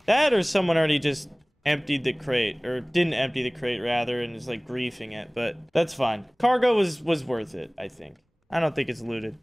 That or someone already just emptied the crate or didn't empty the crate rather and is like griefing it but that's fine cargo was was worth it i think i don't think it's looted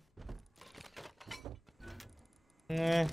eh.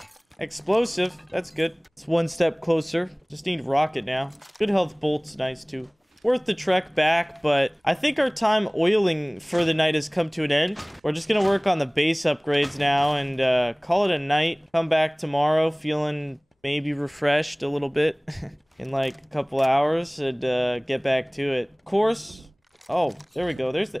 Explosive that's good it's one step closer just need rocket now good health bolts nice too worth the trek back, but I think our time oiling for the night has come to an end. We're just gonna work on the base upgrades now and uh, call it a night. Come back tomorrow feeling maybe refreshed a little bit in like a couple hours and uh, get back to it. Of course, Oh, there we go. There's the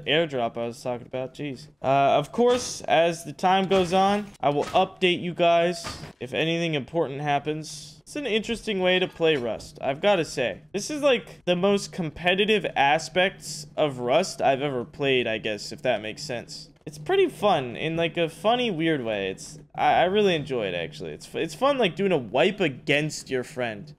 airdrop I was talking about. Jeez. Uh, of course, as the time goes on, I will update you guys if anything important happens. It's an interesting way to play Rust, I've got to say. This is like the most competitive aspects of Rust I've ever played, I guess, if that makes sense. It's pretty fun in like a funny, weird way. It's I, I really enjoy it actually. It's it's fun like doing a wipe against your friend.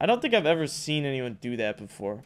I don't think I've ever seen anyone do that before.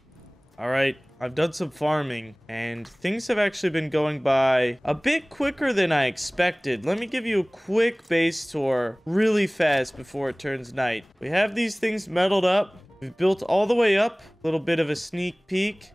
All right, I've done some farming and things have actually been going by a bit quicker than I expected. Let me give you a quick base tour really fast before it turns night. We have these things metaled up. We've built all the way up. A little bit of a sneak peek.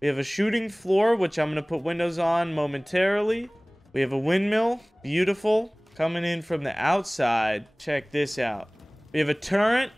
We have a shooting floor, which I'm going to put windows on momentarily. We have a windmill. Beautiful. Coming in from the outside. Check this out. We have a turret.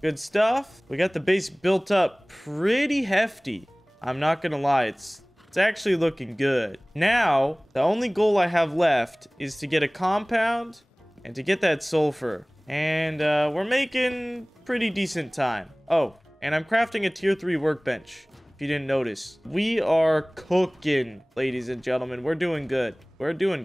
Good stuff. We got the base built up pretty hefty. I'm not gonna lie, it's it's actually looking good. Now, the only goal I have left is to get a compound and to get that sulfur. And uh, we're making pretty decent time. Oh, and I'm crafting a tier 3 workbench, if you didn't notice. We are cooking, ladies and gentlemen. We're doing good. We're doing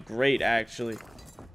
great, actually.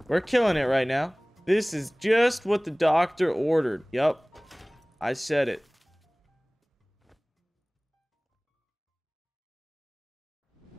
We're killing it right now. This is just what the doctor ordered. Yup. I said it.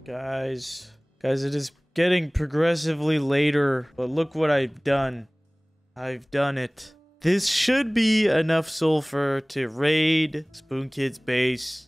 Guys, guys, it is getting progressively later, but look what I've done. I've done it. This should be enough sulfur to raid Spoon Kid's base.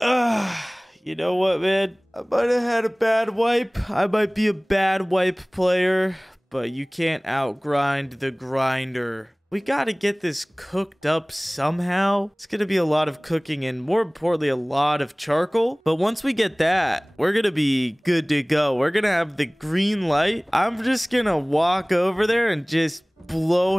Ah, you know what, man? I might have had a bad wipe. I might be a bad wipe player, but you can't outgrind the grinder. We gotta get this cooked up somehow. It's gonna be a lot of cooking and more importantly, a lot of charcoal. But once we get that, we're gonna be good to go. We're gonna have the green light. I'm just gonna walk over there and just blow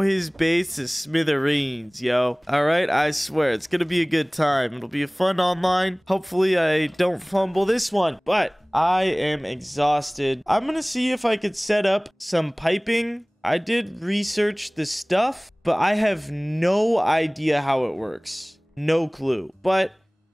his base to smithereens, yo. All right, I swear, it's gonna be a good time. It'll be a fun online. Hopefully, I don't fumble this one, but I am exhausted. I'm gonna see if I could set up some piping I did research the stuff, but I have no idea how it works. No clue. But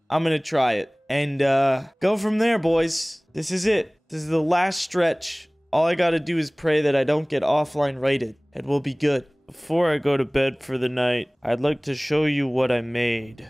I'm going to try it and uh, go from there, boys. This is it. This is the last stretch. All I got to do is pray that I don't get offline rated and we'll be good. Before I go to bed for the night, I'd like to show you what I made.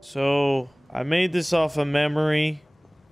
So, I made this off of memory.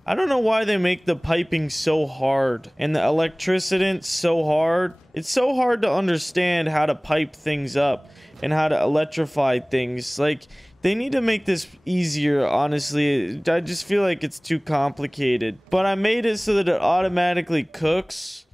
I don't know why they make the piping so hard and the electricity so hard. It's so hard to understand how to pipe things up and how to electrify things. Like, they need to make this easier, honestly. I just feel like it's too complicated. But I made it so that it automatically cooks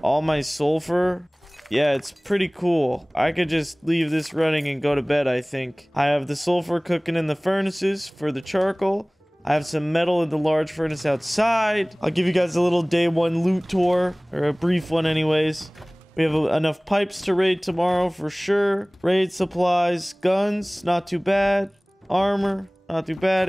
all my sulfur. Yeah, it's pretty cool. I could just leave this running and go to bed, I think. I have the sulfur cooking in the furnaces for the charcoal. I have some metal in the large furnace outside. I'll give you guys a little day one loot tour, or a brief one anyways. We have enough pipes to raid tomorrow for sure. Raid supplies, guns, not too bad. Armor, not too bad.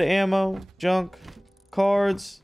Ammo, junk, cards,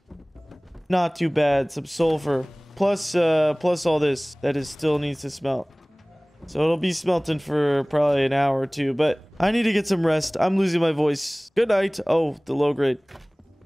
not too bad. Some sulfur, plus uh, plus all this that is still needs to smelt. So it'll be smelting for probably an hour or two, but I need to get some rest. I'm losing my voice. Good night. Oh, the low grade.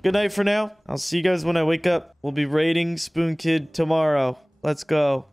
Good night for now. I'll see you guys when I wake up. We'll be raiding Spoon Kid tomorrow. Let's go.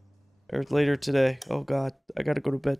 Or later today. Oh god, I gotta go to bed.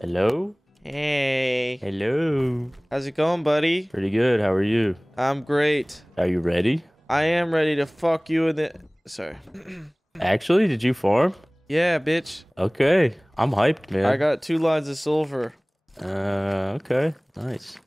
Hello? Hey. Hello. How's it going, buddy? Pretty good. How are you? I'm great. Are you ready? I am ready to fuck you in the... Sorry. Actually, did you farm? Yeah, bitch. Okay. I'm hyped, man. I got two lines of sulfur. Uh, okay. Nice.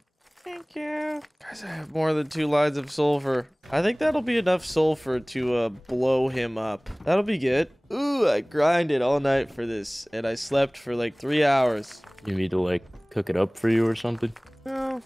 Thank you. Guys, I have more than two lines of sulfur. I think that'll be enough sulfur to uh, blow him up. That'll be good. Ooh, I grinded all night for this, and I slept for like three hours. You need to, like, cook it up for you or something? No,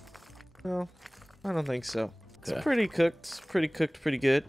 no, I don't think so. Okay. It's pretty cooked. It's pretty cooked, pretty good.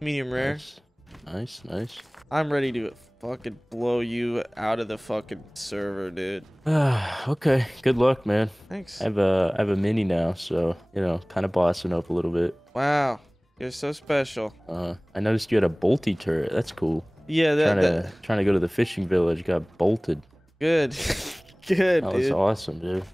Medium rare. Nice. Nice, nice. I'm ready to fucking blow you out of the fucking server, dude. Ah, okay. Good luck, man. Thanks. I have a I have a mini now, so you know, kind of bossing up a little bit. Wow, you're so special. Uh, I noticed you had a bolty turret. That's cool. Yeah, that, trying that to trying to go to the fishing village, got bolted. good, good, That was awesome, dude.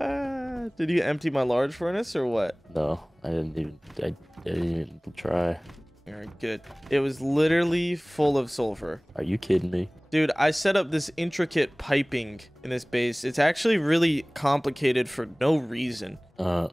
Ah, did you empty my large furnace or what? No, I didn't even I, I didn't even try. All right, good. It was literally full of sulfur. Are you kidding me? Dude, I set up this intricate piping in this base. It's actually really complicated for no reason. Uh,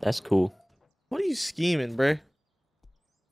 that's cool. What are you scheming, bruh?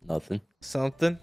Nothing. Something?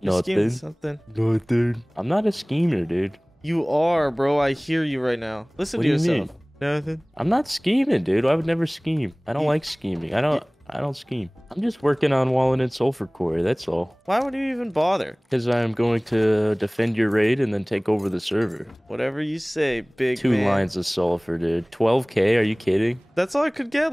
You're scheming Nothing. something. Nothing. I'm not a schemer, dude. You are, bro. I hear you right now. Listen What to you yourself. mean? Nothing. I'm not scheming, dude. I would never scheme. I don't You- like scheming. I don't. I don't scheme. I'm just working on walling in sulfur quarry. That's all. Why would you even bother? Because I'm going to defend your raid and then take over the server. Whatever you say, big Two man. lines of sulfur, dude. 12k? Are you kidding? That's all I could get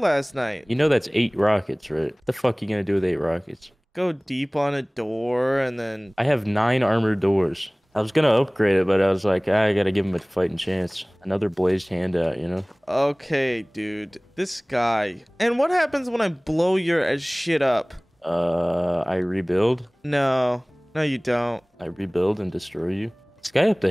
last night. You know that's eight rockets, right? What the fuck are you gonna do with eight rockets? Go deep on a door and then I have nine armored doors. I was gonna upgrade it, but I was like, ah, I gotta give him a fighting chance. Another blazed handout, you know? Okay, dude. This guy. And what happens when I blow your uh, shit up? Uh, I rebuild. No. No, you don't. I rebuild and destroy you. This guy up the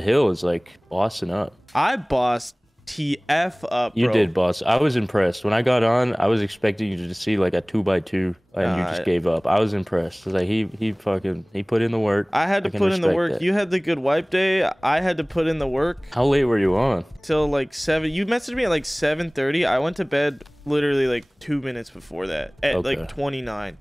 hill is like bossing up. I bossed TF up, You did, boss. I was impressed. When I got on, I was expecting you to see like a two by two, and you just gave up. I was impressed. I was like, he he fucking he put in the work. I had to can put in the work. that. You had the good wipe day. I had to put in the work How late were you on? till like seven. You messaged me at like seven thirty. I went to bed literally like two minutes before that at Okay. like twenty nine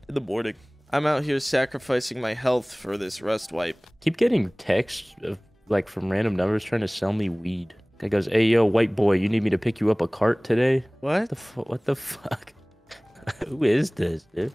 the morning. I'm out here sacrificing my health for this rust wipe. Keep getting texts of, like from random numbers trying to sell me weed. Guy goes, "Hey yo, white boy, you need me to pick you up a cart today?" What? The what the fuck? Who is this, dude?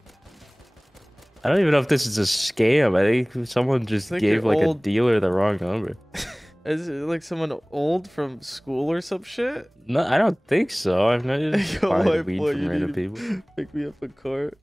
I don't even know if this is a scam. I think someone just like gave like old- a dealer the wrong number. Is it like someone old from school or some shit? No, I don't think so. I've not just Yo, buying weed boy, from random people. Pick me up a cart.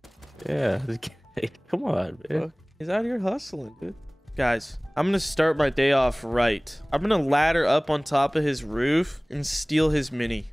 Yeah, come on, man. Fuck. He's out here hustling, dude. Guys, I'm gonna start my day off right. I'm gonna ladder up on top of his roof and steal his mini.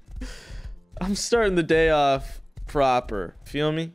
I'm starting the day off proper. Feel me?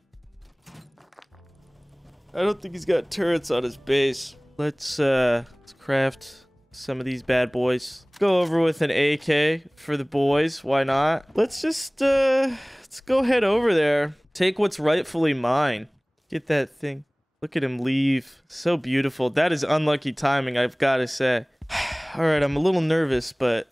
I don't think he's got turrets on his base. Let's uh let's craft some of these bad boys. Go over with an AK for the boys. Why not? Let's just uh let's go head over there. Take what's rightfully mine. Get that thing. Look at him leave. So beautiful. That is unlucky timing, I've got to say. All right, I'm a little nervous, but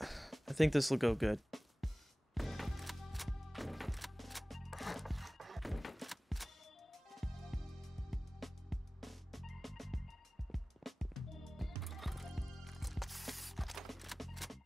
I think this will go good.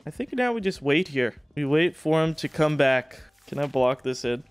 I think now we just wait here. We wait for him to come back. Can I block this in?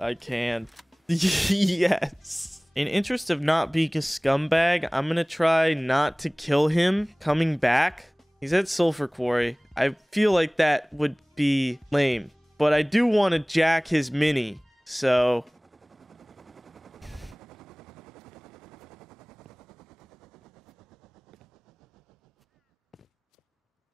I can. yes. In interest of not being a scumbag, I'm gonna try not to kill him coming back. He's at Sulfur Quarry. I feel like that would be lame. But I do want to jack his mini. So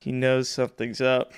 he knows something's up.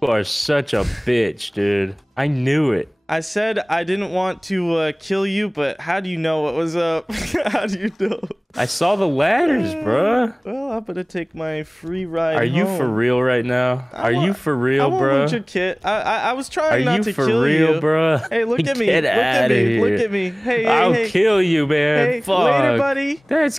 You are such a bitch, dude. I knew it. I said I didn't want to uh, kill you, but how do you know what was up? how do you know? I saw the ladders, bro. Well, I'm gonna take my free ride. Are you for real right now? I Are you for real, bruh? loot your kit. I, I I was Are trying not you to for kill real, you. bruh? Hey, look at me. Get look at me. here. Look at me. Hey, hey, I'll hey. kill you, man. Hey, Fuck. later, buddy. That's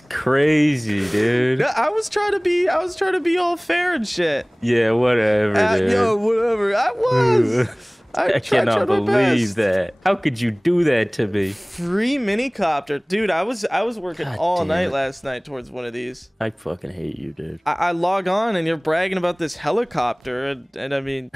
crazy, dude. No, I was trying to be. I was trying to be all fair and shit. Yeah, whatever, Uh, dude. yo, whatever. I was. I, I cannot my believe that. How could you do that to me? Free mini copter, dude. I was I was working God all night it. last night towards one of these. I fucking hate you, dude. I, I log on and you're bragging about this helicopter, and, and I mean,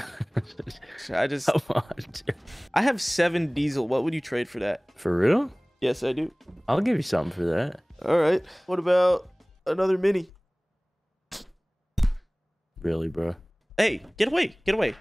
I just Come on, dude. I have seven diesel. What would you trade for that? For real? Yes, I do. I'll give you something for that. All right. What about another mini? Really, bro. Hey, get away! Get away!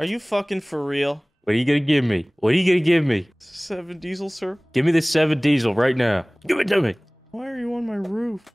Are you fucking for real? What are you gonna give me? What are you gonna give me? Seven diesel, sir. Give me the seven diesel right now. Give it to me. Why are you on my roof?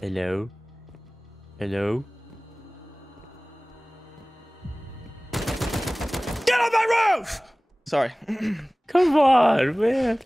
Hello? Hello? Get on my roof! Sorry. Come on, man.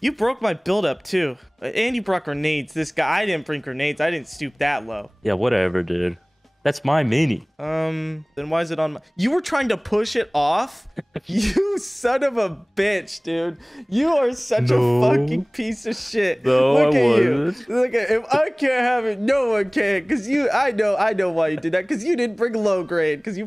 you broke my build-up, too. And you brought grenades. This guy, I didn't bring grenades. I didn't stoop that low. Yeah, whatever, dude. That's my mini. Um, then why is it on my... You were trying to push it off? you son of a bitch, dude. You are such No. a fucking piece of shit. No, Look I at you. wasn't. Look at if I can't have it, no one can. Cause you, I know, I know why you did that. Cause you didn't bring low grade. Cause you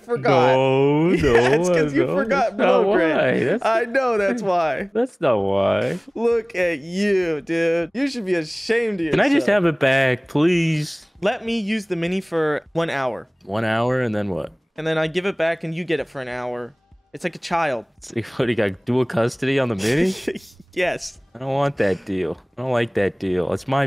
forgot. No, no. Yes, because you forgot low grade. why. I know that's why. that's not why. Look at you, dude. You should be ashamed of yourself. Can. I just have it back, please? Let me use the mini for one hour, One hour and then what? and then I give it back, and you get it for an hour. It's like a child. See, What do you got? Dual custody on the mini? yes, I don't want that deal. I don't like that deal. It's my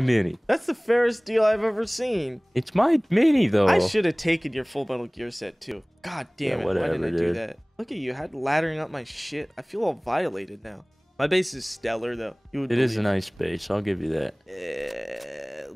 mini. that's the fairest deal I've ever seen. It's my mini though. I should have taken your full metal gear set too. God damn Yeah, it! Why didn't I do that? Look at you, had laddering up my shit. I feel all violated now. My base is stellar though. You would It is a nice base. I'll give you that.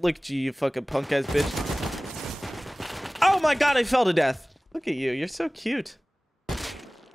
Look at you, you fucking punk ass bitch. Oh my god, I fell to death. Look at you, you're so cute.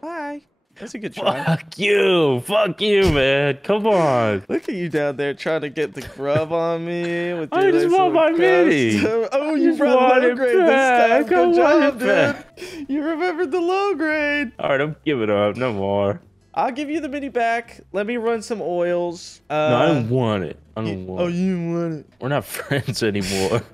Bye. That's a good try. Fuck you. Fuck you, man. Come on. Look at you down there trying to get the grub on me with I just nice want my mini. Oh, you brought want low grade this back. time. Good job, dude. You remembered the low grade. All right, I'm giving up. No more. I'll give you the mini back. Let me run some oils. Uh, No, I don't want it. I don't you- want oh, you want it? We're not friends anymore.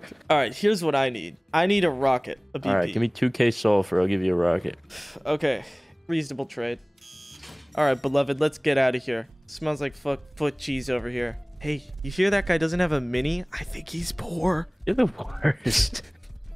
All right, here's what I need. I need a rocket, a BP. All right, give me 2k sulfur. I'll give you a rocket. Okay, reasonable trade. All right, beloved, let's get out of here. Smells like fuck foot cheese over here. Hey, you hear that guy doesn't have a mini? I think he's poor. You're the worst.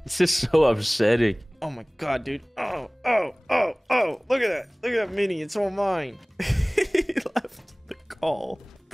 It's is so upsetting. Oh my god, dude. Oh, oh, oh, oh. Look at that. Look at that mini. It's all mine. he left the call.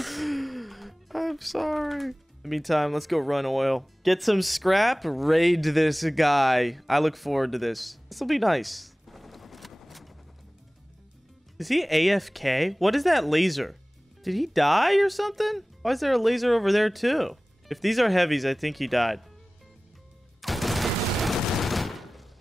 I'm sorry. In the meantime, let's go run oil. Get some scrap, raid this guy. I look forward to this. This will be nice. Is he AFK? What is that laser? Did he die or something? Why is there a laser over there too? If these are heavies, I think he died.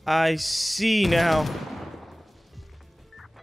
I see now.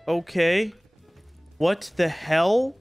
Okay. What the hell?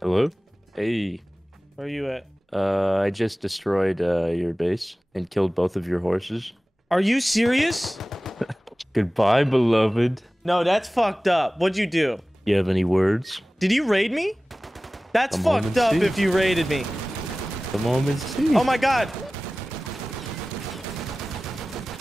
Hello? Hey. Where are you at? Uh, I just destroyed uh, your base and killed both of your horses. Are you serious? Goodbye, beloved. No, that's fucked up. What'd you do? You have any words? Did you raid me? That's on fucked up if you raided me. And see. Oh my god.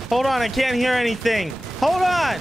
Hold on, I can't hear anything. Hold on.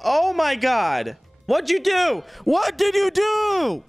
Oh my god. What'd you do? What did you do?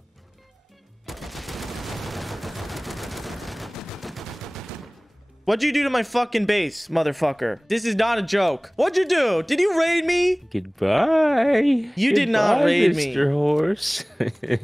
What'd you do to my fucking base, motherfucker? This is not a joke. What'd you do? Did you raid me? Goodbye. You did not Goodbye, raid me. Mr. Horse.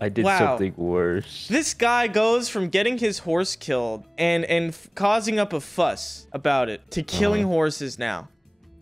I did Wow. something worse. This guy goes from getting his horse killed and and f- causing up a fuss about it to killing Uh-huh. horses now.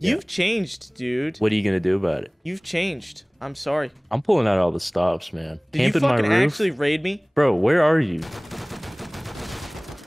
You've changed, dude. What are you gonna do about it? You've changed. I'm sorry. I'm pulling out all the stops, man. Did you Camping my fucking roof, actually raid me? bro. Where are you?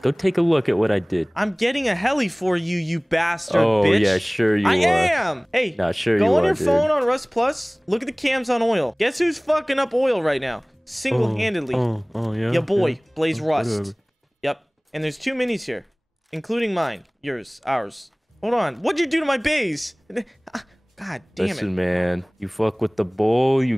Go take a look at what I did. I'm getting a heli for you, you bastard oh bitch. yeah, sure you I are. I am. Hey, Nah, sure go you on are, your dude. phone on Rust Plus. Look at the cams on oil. Guess who's fucking up oil right now? Single-handedly. Oh, oh, oh, yeah. Your boy, yeah. Blazed Rust. Yep. And there's two minis here, including mine, yours, ours. Hold on. What'd you do to my base? God damn Listen, it. man. You fuck with the bull, you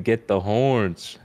get the horns.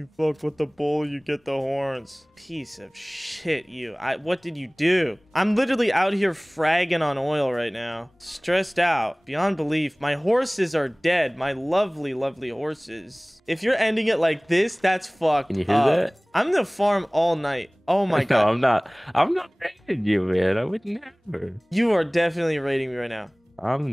You fuck with the bull, you get the horns. Piece of shit, you. I. What did you do? I'm literally out here fragging on oil right now. Stressed out. Beyond belief. My horses are dead. My lovely, lovely horses. If you're ending it like this, that's fucked Can you hear up. that? I'm gonna farm all night. Oh my no, god. I'm not. I'm not raiding you, man. I would never. You are definitely raiding me right now. I'm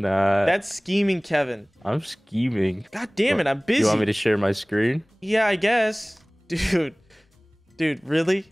not. That's scheming, Kevin. I'm scheming. God damn it, I'm busy. You want me to share my screen? Yeah, I guess. Dude. Dude, really?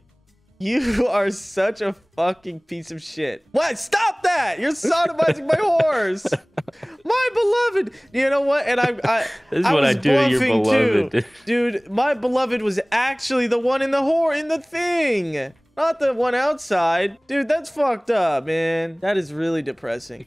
You are such a fucking piece of shit. What? Stop that! You're sodomizing my horse! My beloved! You know what? And I I, This is I what I was do to your beloved. too. Dude, my beloved was actually the one in the whore in the thing. Not the one outside. Dude, that's fucked up, man. That is really depressing.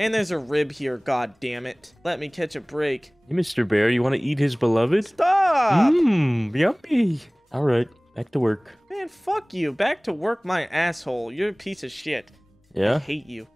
And there's a rib here, god damn it. Let me catch a break. Hey, Mr. Bear, you want to eat his beloved? Stop! Mmm, yummy. All right, back to work. Man, fuck you. Back to work, my asshole. You're a piece of shit. Yeah? I hate you.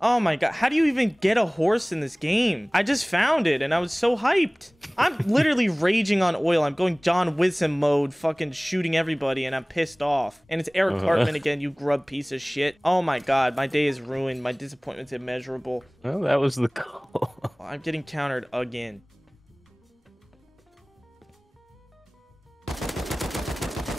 Oh my god, how do you even get a horse in this game? I just found it and I was so hyped. I'm literally raging on oil. I'm going John Wissam mode, fucking shooting everybody, and I'm pissed off. And it's Eric Uh-huh. Cartman again, you grub piece of shit. Oh my god, my day is ruined. My disappointment's immeasurable. Well, that was the call. I'm getting countered again.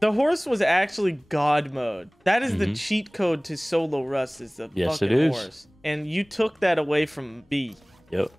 The horse was actually God mode. That is the cheat code to solo Rust is the Mm-hmm. Yes, fucking it is. horse. And you took that away from me. yep.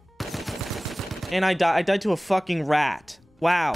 And I died I died to a fucking rat. Wow.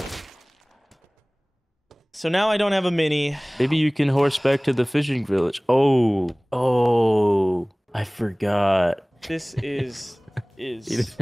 So now I don't have a mini. Maybe you can horseback to the fishing village. Oh, oh, I forgot. This is is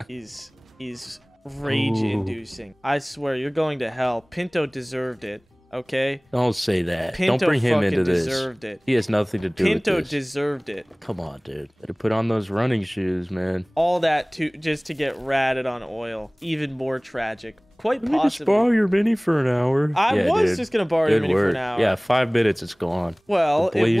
is is rage inducing. I swear you're going to hell. Pinto deserved it. Okay? Don't say that. Pinto Don't bring him into this. deserved it. He has nothing to do Pinto with this. Pinto deserved it. Come on, dude. Better put on those running shoes, man. All that to just to get ratted on oil. Even more tragic. Quite Let me just possibly. borrow your mini for an hour. I Yeah, was dude. just gonna borrow your Good mini for an hour. Yeah, five minutes, it's gone. Well, The it Blazed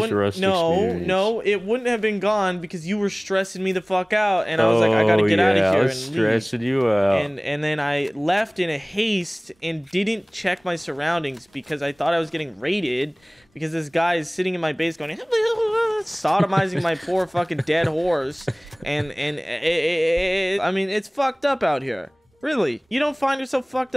wouldn't. Rust no, experience. no, it wouldn't have been gone because you were stressing me the fuck out, and I was like, I gotta Oh, get out of here I and was leave. stressing you out. And and then I left in a haste and didn't check my surroundings because I thought I was getting raided because this guy is sitting in my base going sodomizing my poor fucking dead horse and and it, it, it- I mean it's fucked up out here. Really? You don't find yourself fucked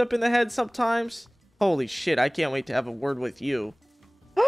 up in the head sometimes? Holy shit, I can't wait to have a word with you. ah!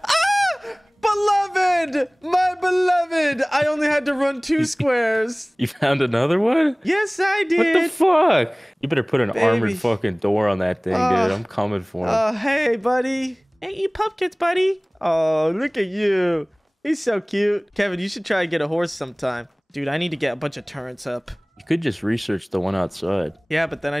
Ah! Beloved! My beloved! I only had to run two squares. you found another one? Yes, I did. What the fuck? You better put an Baby. armored fucking door on that thing, Uh, dude. I'm coming for him. Oh, hey, buddy. Hey, you pumpkins, buddy. Oh, look at you. He's so cute. Kevin, you should try and get a horse sometime. Dude, I need to get a bunch of turrets up. You could just research the one outside. Yeah, but then I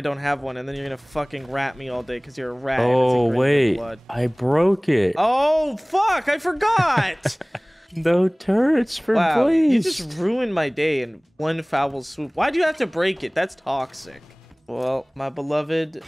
don't have one, and then you're gonna fucking rat me all day because you're a rat. and it's Oh, ingrained in your wait. blood. I broke it. Oh, fuck! I forgot. No turrets for wow, you just ruined my day in one foul swoop. Why do you have to break it? That's toxic. Well, my beloved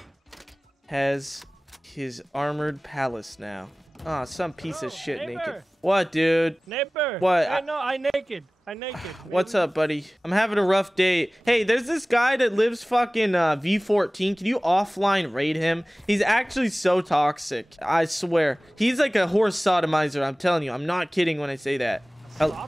has his armored palace now. Ah, some piece of Oh, shit naked. What, dude? Neighbor. What? I know. I naked. I naked. What's up, buddy? I'm having a rough day. Hey, there's this guy that lives fucking uh, V14. Can you offline raid him? He's actually so toxic. I swear. He's like a horse sodomizer. I'm telling you. I'm not kidding when I say that. Uh,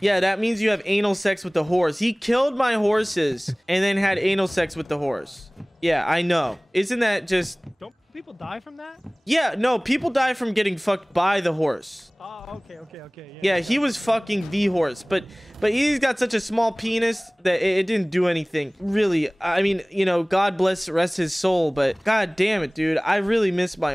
yeah, that means you have anal sex with the horse. He killed my horses and then had anal sex with the horse. Yeah, I know. Isn't that just... Don't people die from that? Yeah, no, people die from getting fucked by the horse. Oh, okay, okay, okay. Yeah, he was fucking the horse, but but he's got such a small penis that it, it didn't do anything. Really, I mean, you know, God bless rest his soul, but god damn it, dude, I really miss my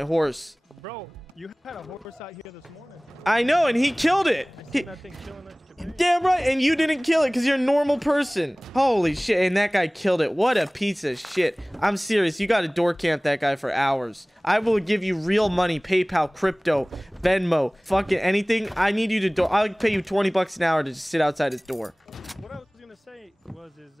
horse. Bro, you had a horse out here this morning. I know, and he killed it. I He- that thing chilling next to me. Damn right, and you didn't kill it because you're a normal person. Holy shit, and that guy killed it. What a piece of shit. I'm serious, you got to door camp that guy for hours. I will give you real money, PayPal, crypto, Venmo, fucking anything. I need you to door. I'll pay you 20 bucks an hour to just sit outside his door. What I was gonna say was, is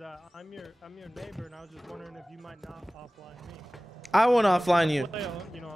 uh, I'm your, I'm your neighbor, and I was just wondering if you might not offline me. I won't offline you. You know, a lot, a lot.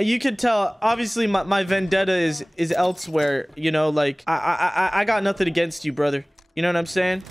You can tell, obviously, my, my vendetta is is elsewhere. You know, like I, I I I got nothing against you, brother. You know what I'm saying?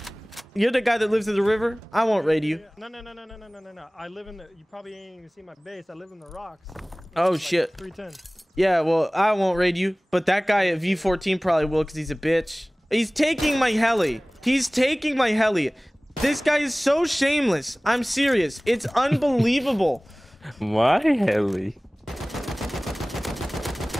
You're the guy that lives in the river. I won't raid you. No, no, no, no, no, no, no, no, no. I live in the. You probably ain't even seen my base. I live in the rocks. Oh Like shit. 310. Yeah, well, I won't raid you, but that guy at V14 probably will because he's a bitch. He's taking my heli. He's taking my heli. This guy is so shameless. I'm serious. It's unbelievable. My heli.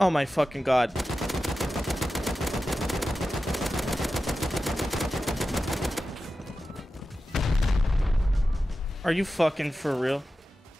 Oh my fucking god. Are you fucking for real?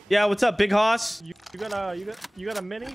Yeah, what's up, Big Hoss? You, you got a you got you got a mini?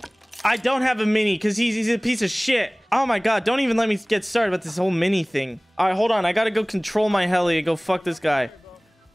I don't have a mini because he's, he's a piece of shit. Oh my god, don't even let me get started about this whole mini thing. All right, hold on. I gotta go control my heli and go fuck this guy.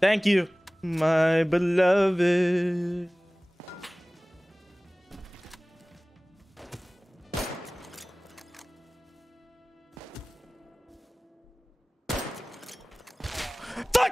Thank you. My beloved.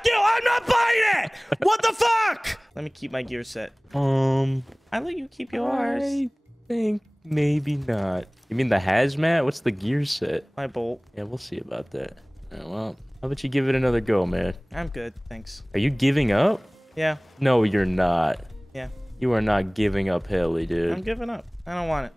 Fuck you! I'm not buying it! What the fuck? Let me keep my gear set. Um, I let you keep yours. I think maybe not. You mean the hazmat? What's the gear set? My bolt. Yeah, we'll see about that. Yeah, well, how about you give it another go, man? I'm good, thanks. Are you giving up? Yeah, No, you're not. yeah. You are not giving up heli, dude. I'm giving up. I don't want it.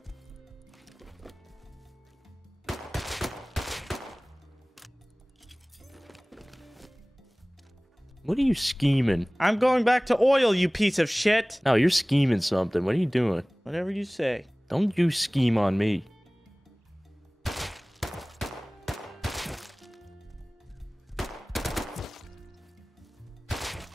What are you scheming? I'm going back to oil, you piece of shit. No, you're scheming something. What are you doing? Whatever you say. Don't you scheme on me.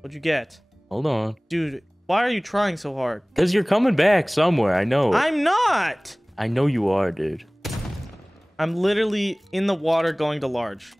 What'd you get? Hold on. Dude, why are you trying so hard? Because you're coming back somewhere. I know. I'm not! I know you are, dude. I'm literally in the water going to large.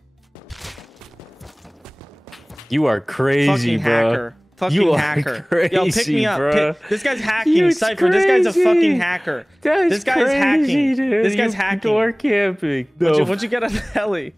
You are crazy, Fucking bro. hacker. Fucking You hacker. Yo, pick me up. Pick- This guy's hacking. You Cypher, this guy's a fucking hacker. That's This guy's crazy, hacking. Dude. This guy's you hacking. Door camping. No, What'd you, what'd you get on the heli?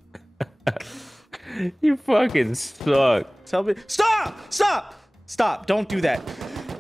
you fucking suck. Tell me. Stop! Stop! Stop! Don't do that.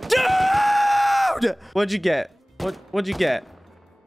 Dude! What'd you get? What What'd you get?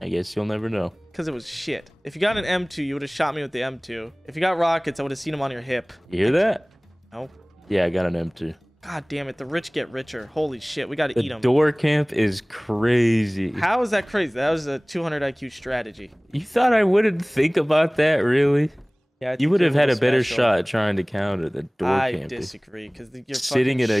I guess you'll never know. Because it was shit. If you got an M2, you would have shot me with the M2. If you got rockets, I would have seen them on your hip. You hear that? No. Yeah, I got an M2. God damn it. The rich get richer. Holy shit. We got to eat them. door camp is crazy. How is that crazy? That was a 200 IQ strategy. You thought I wouldn't think about that, really? Yeah, You would have had a better special. shot trying to counter the door I camping. disagree because you're Sitting fucking in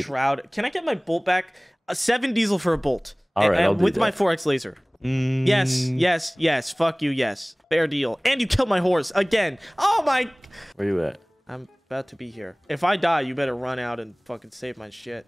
a- shroud. Can I get my bolt back? A seven diesel for a bolt. All And- right, and do with my 4x laser. Yes, Mm, yes, yes. Fuck you, yes. Fair deal. And you killed my horse again. Oh my. Where you at? I'm about to be here. If I die, you better run out and fucking save my shit.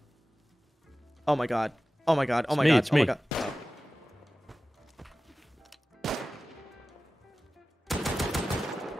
Oh my god. Oh my god. Oh my me, god. it's oh my me. god. Oh.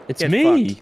It's Get me. fucked.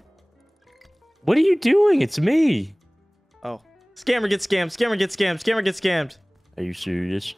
What are you doing? It's me. oh. Scammer gets scammed. Scammer gets scammed. Scammer gets scammed. Are you serious?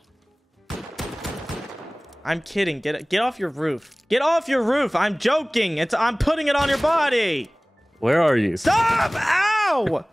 I'm kidding. Get get off your roof. Get off your roof. I'm joking. It's I'm putting it on your body. Where are you? Stop! Ow!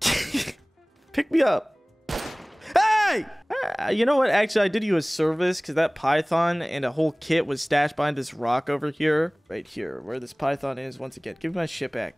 Pick me up. Hey! Uh, you know what? Actually, I did you a service because that python and a whole kit was stashed behind this rock over here. Right here, where this python is. Once again, give me my shit back.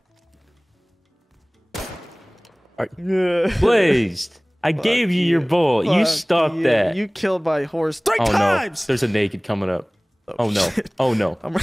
Are- Yeah. Blazed. I gave you your bolt. You Fuck stopped you. that. You killed my horse three oh no. times! There's a naked coming up. Oh, oh no. shit. Oh no.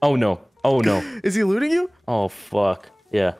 Oh no. Oh no. is he looting you? Oh fuck. Yeah.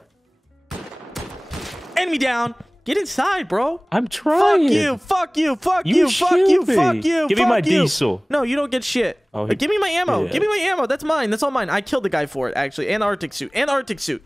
Enemy down! Get inside, bro! I'm trying. Fuck you! Fuck you! Fuck You Fuck you! Fuck you! should be. Fuck you! Give me fuck my you. diesel. No, you don't get shit. Oh, he- give me my ammo. Yeah. Give me my ammo. That's mine. That's all mine. I killed the guy for it, actually. And Arctic suit. And Arctic suit.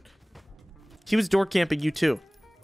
He was door camping you too,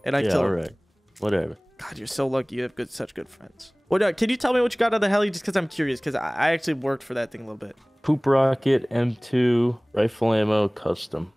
and I Yeah, killed all him. right. Whatever. God, you're so lucky. You have good, such good friends. What? Uh, can you tell me what you got out of the heli? Just because I'm curious, because I, I actually worked for that thing a little bit. Poop rocket, M2, rifle ammo, custom.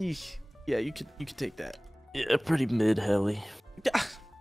Eesh. Yeah, you could, you could take that. Yeah, pretty mid heli.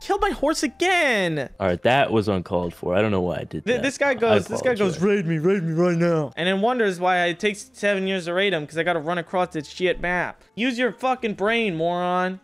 Killed my horse again. All right, that was uncalled for. I don't know why I did Th- that. This guy goes, this guy goes, raid me, raid me right now. And then wonders why it takes seven years to raid him because I gotta run across this shit map. Use your fucking brain, moron.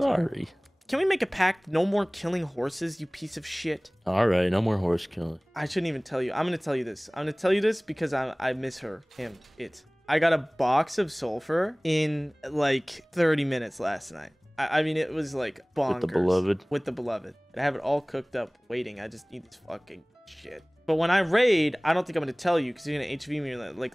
Sorry. Can we make a pact? No more killing horses, you piece of shit. All right, no more horse killing. I shouldn't even tell you. I'm gonna tell you this. I'm gonna tell you this because I I miss her, him, it. I got a box of sulfur in like 30 minutes last night. I, I mean, it was like bonkers. With the beloved. With the beloved. I have it all cooked up, waiting. I just need this fucking shit. But when I raid, I don't think I'm gonna tell you because you're gonna HV me like, like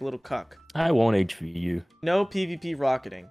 little cuck. I won't HV you. No PvP rocketing.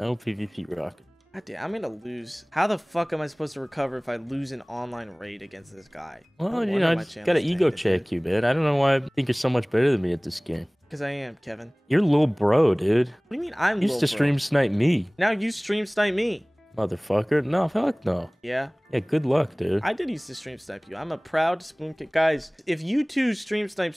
No PvP rocket. God damn, I'm gonna lose. How the fuck am I supposed to recover if I lose an online raid against this guy? Well, you know, I just gotta ego check you, man. I don't know why I think you're so much better than me at this game. Because I am, Kevin. You're a little bro, dude. What do you mean I'm You used to bro? stream snipe me, Now you stream snipe me. motherfucker. No, fuck no. Yeah, Yeah, good luck, dude. I did used to stream snipe you. I'm a proud Spoon Kid. Guys, if you two stream snipe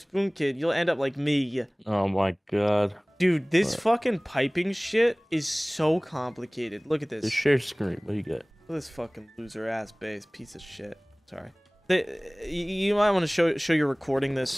Spoon Kid, you'll end up like me. Oh my god. Dude, this fucking piping shit is so complicated. Look at this. Just share screen. What do you at this fucking loser ass base piece of shit. Sorry. They, y- you might want to show show you're recording this.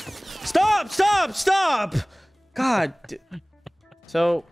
Stop! Stop! Stop! God. So,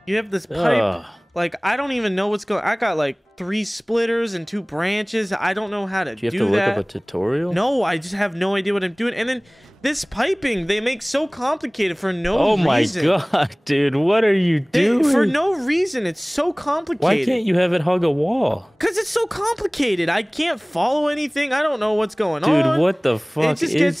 you have this pipe. Ugh. Like I don't even know what's going. I got like three splitters and two branches. I don't know how to Do you have do to look up a tutorial? no, I just have no idea what I'm doing. And then this piping they make so complicated for no reason. Oh my god, dude. What are you They- doing? for no reason. It's so complicated. Why can't you have it hug a wall? Cause it's so complicated. I can't follow anything. I don't know what's going Dude, on. Dude, what the fuck It just gets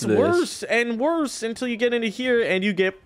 this? worse and worse until you get into here and you get.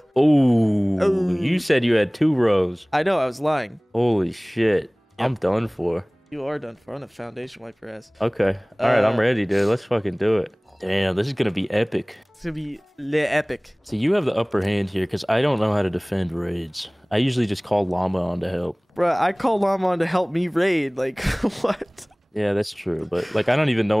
Oh, Oh. you said you had two rows. I know I was lying. Holy shit. I'm done for. You are done for. I'm a foundation wipe your ass. Okay. All right, I'm Uh, ready, dude. Let's fucking do it. Damn, this is going to be epic. It's gonna be le epic. So you have the upper hand here because I don't know how to defend raids. I usually just call Llama on to help. Bruh, I call Llama on to help me raid. Like what? Yeah, that's true. But like, I don't even know.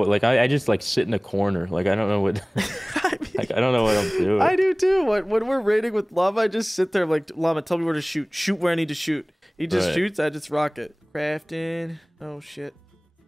Like, I, I just like sit in a corner. Like, I don't know what. I mean, like, I don't know what I'm doing. I do too. When, when we're raiding with Llama, I just sit there like, Llama, tell me where to shoot. Shoot where I need to shoot. He just Right. shoots, I just rock it. Crafting. Oh shit.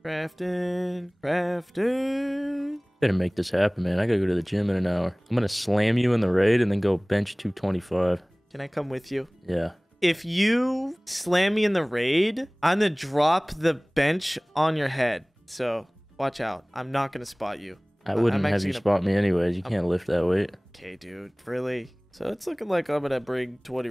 Crafting. Crafting. Better make this happen, man. I gotta go to the gym in an hour. I'm gonna slam you in the raid and then go bench 225. Can I come with you? Yeah. If you slam me in the raid, I'm gonna drop the bench on your head. So watch out. I'm not gonna spot you. I wouldn't have you spot me anyways. You can't lift that weight. Okay, dude. Really? So it's looking like I'm gonna bring 20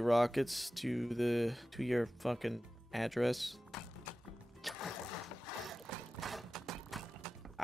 rockets to the to your fucking address.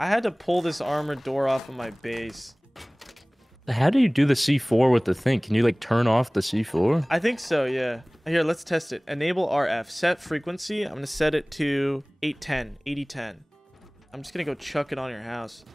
I had to pull this armored door off of my base. How do you do the C4 with the thing? Can you like turn off the C4? I think so, yeah. Here, let's test it. Enable RF. Set frequency. I'm gonna set it to 810, 8010. I'm just gonna go chuck it on your house.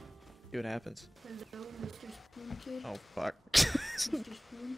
See what happens. Hello, Mr. Oh fuck. Mr. Spoon.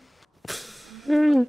Mr.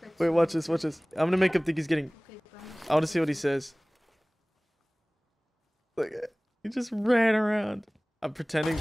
Pretzel. Wait, watch this, watch this. I'm gonna make him think he's getting I want to see what he says. Look, he just ran around. I'm pretending.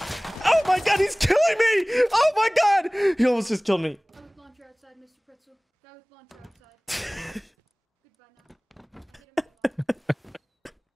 Oh my god, he's killing me! Oh my god! He almost just killed me. Guy with launcher outside, Mr. Pretzel. Guy with launcher outside. Goodbye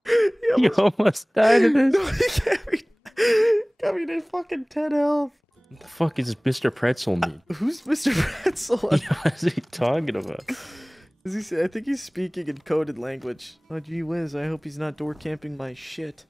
now. He You almost, almost died of this. no, he got me, got me to fucking 10 health. What the fuck is Mr. Pretzel mean? Who's Mr. Pretzel? what is he talking about? Is he, say- I think he's speaking in coded language. Oh, gee whiz, I hope he's not door camping my shit.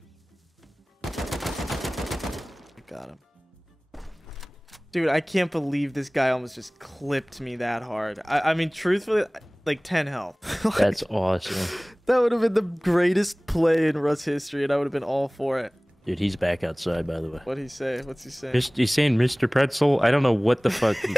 Dude, I can't believe this guy almost just clipped me that hard. I, I mean, truthfully, like 10 health. Like, That's awesome. that would have been the greatest play in Rust history, and I would have been all for it. Dude, he's back outside, by the way. What'd he say? What's he saying? He's saying Mr. Pretzel? I don't know what the fuck. he-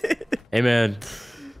hey, man.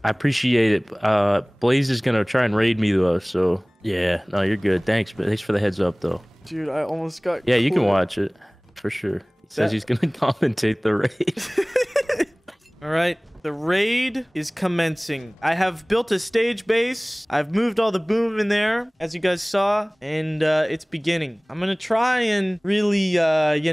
I appreciate it. Uh, Blaze is going to try and raid me, though, so... Yeah, no, you're good. Thanks, but thanks for the heads up, though. Dude, I almost got Yeah, you can watch it. For sure. Says That- he's going to commentate the raid. All right, the raid is commencing. I have built a stage base. I've moved all the boom in there, as you guys saw, and uh, it's beginning. I'm gonna try and really, uh, you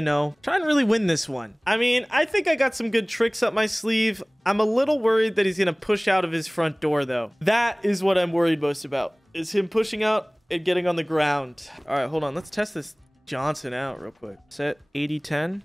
know, try and really win this one. I mean, I think I got some good tricks up my sleeve. I'm a little worried that he's gonna push out of his front door, though. That is what I'm worried most about, is him pushing out and getting on the ground. All right, hold on. Let's test this Johnson out real quick. Set 80-10.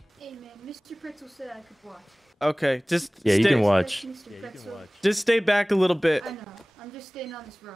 Hey man, Mr. Pretzel said I could watch. Okay, just Yeah, you can watch. Mr. Pretzel. Just stay back a little bit. I know. I'm just staying on this row.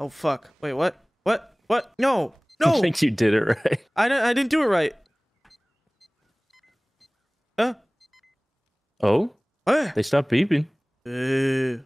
Oh fuck! Wait, what? What? What? No! No! I think you did it right. I didn't. I didn't do it right. Huh? Oh? Uh. They stopped beeping. Ooh.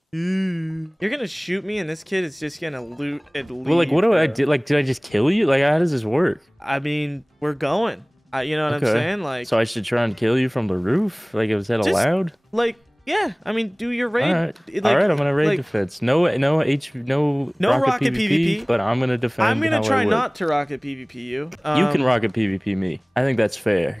Ooh. You're gonna shoot me, and this kid is just gonna loot and leave. Well, like, what do I do? Like, did I just kill you? Like, how does this work? I mean, we're going. I, you know what Okay. I'm saying? Like, So I should try and kill you from the roof? Like, is that Just- allowed? like, yeah. I mean, do your raid. All right, like- all right. I'm gonna raid like, defense. No, no H, no, No rocket PvP, But I'm gonna defend. I'm gonna try not to rocket PvP you. You can Um, rocket PvP me. I think that's fair.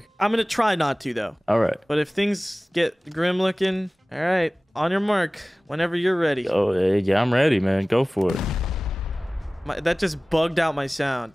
I'm gonna try not to though. All right. But if things get grim looking, all right, on your mark, whenever you're ready. Oh, yeah, I'm ready, man. Go for it. My, that just bugged out my sound.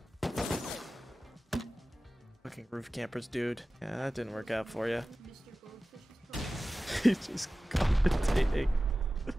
Roof campers, dude. Yeah, that didn't work out for you. Mr. Goldfish is He's just commentating.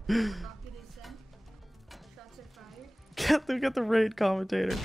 called. Rocket is sent. Shots are fired. Get the, get the raid commentator.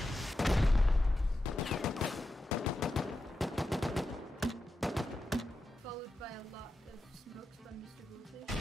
Followed by a lot of smokes by Mr. Goldfish.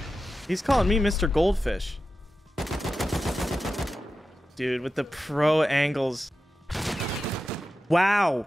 He's calling me Mr. Goldfish. Dude, with the pro angles. Wow.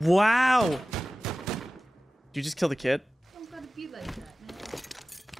Wow. Did you just kill the kid? Don't gotta be like that,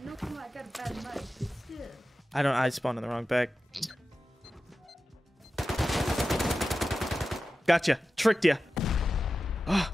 man. No, I got a bad mic, but still. I don't. I spawned in the wrong bag. Gotcha. Tricked you. Ah.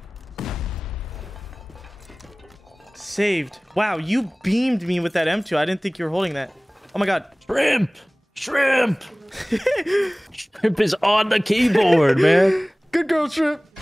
Saved. Wow, you beamed me with that M2. I didn't think you were holding that. Oh my god. Shrimp, shrimp, shrimp is on the keyboard, man. Good girl, Trip.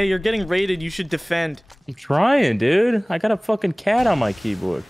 Hey, you're getting raided. You should defend. I'm trying, dude. I got a fucking cat on my keyboard.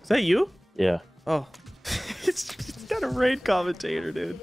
Is that you? Yeah. Oh. it's, it's got a raid commentator, dude.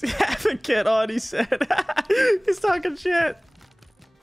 Have a kid on, he said. He's talking shit.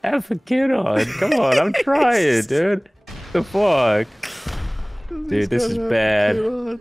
Have a kid on. Come on, I'm trying, dude. The fuck? Dude, this is bad.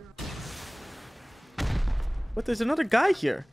But there's another guy here.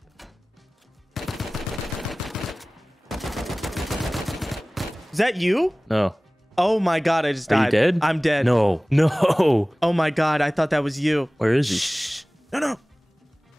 Is that you? No. Oh my god, I just died. Are died. you dead? I'm dead. No. No. Oh my god, I thought that was you. Where is he? Shh. No, no.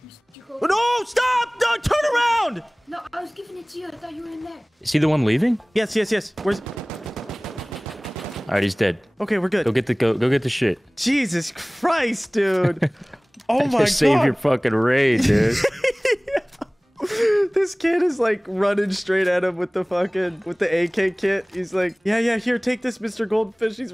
Mr. No, stop! No, turn around! No, I was giving it to you. I thought you were in there. Is he the one leaving? Yes, yes, yes. Where's... All right, he's dead. Okay, we're good. Go get the go. Go get the shit. Jesus Christ, dude. Oh my Just save your fucking raid, dude. this kid is like running straight at him with the fucking with the AK kit. He's like, yeah, yeah, here, take this, Mr. Goldfish. He's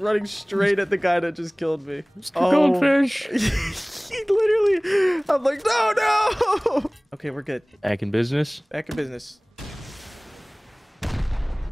running straight at the guy that just killed me. Mr. Oh. Goldfish. he literally, I'm like, no, no. Okay, we're good. Back in business. Back in business.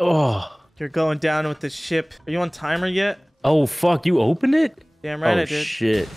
Oh. You're going down with the ship. Are you on timer yet? Oh fuck! You opened it? Damn right oh I did. shit!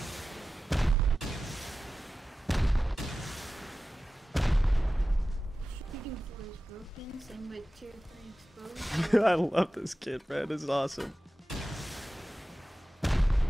Shooting floor is broken. Same with tier 3 exposed. I love this kid, man. This is awesome.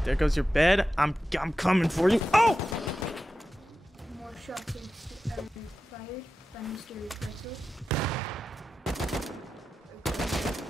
There goes your bed. I'm I'm coming for you. Oh! More shots are are um, fired by Mr. Pretzel.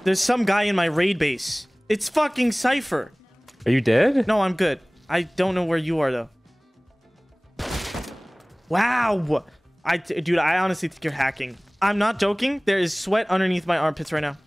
There's some guy in my raid base. It's fucking Cypher. Are you dead? No, I'm good. I don't know where you are though. Wow. I dude, I honestly think you're hacking. I'm not joking. There is sweat underneath my armpits right now.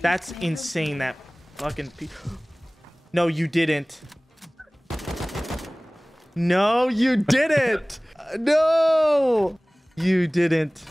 That's insane. That fucking. No, you didn't. No, you didn't. no, you didn't.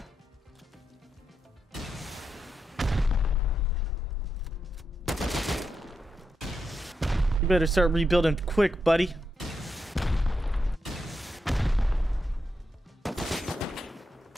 You better start rebuilding quick, buddy.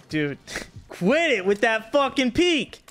Dude, quit it with that fucking peak.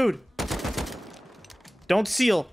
Dude. Don't seal.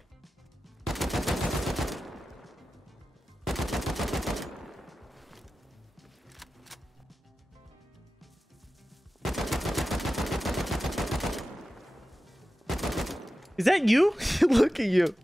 Is that you? Look at you.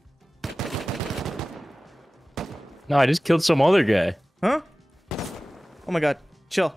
No, I just killed some other guy. Huh? Oh my god. Chill.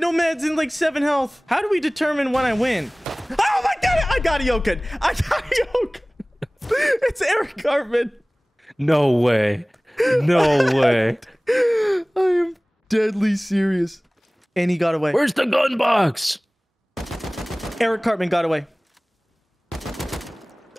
I had no meds in like seven health. How do we determine when I win? Oh my god! I got a Yoken! I got a Yoken! It's Eric Cartman. No way. No way. I am deadly serious. And he got away. Where's the gun box? Eric Cartman got away.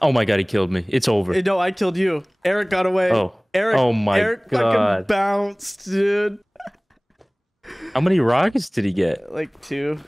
Oh my god, he killed me. It's over. No, I killed you. Eric got away. Oh. Eric. Oh my Eric fucking bounced, dude. How many rockets did he get? Like two.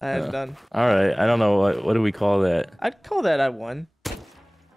I have Yeah. done. All right, I don't know what what do we call that. I'd call that I won.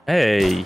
Hey,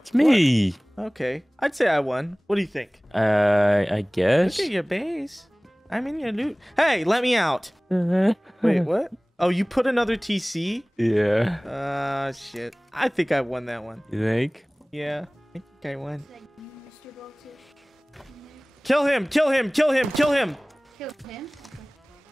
it's me. Okay. I'd say I won. What do you think? Uh, I guess. Look at your base. I'm in your loot. Hey, let me out. Uh, Wait, what? Oh, you put another TC? Yeah. Uh, shit. I think I won that one. You think? Yeah. I think I won. Is that you, Mr. Goldfish? in there? Kill him! Kill him! Kill him! Kill him! Kill him? Okay.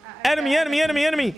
I- I- Enemy, enemy, enemy, enemy!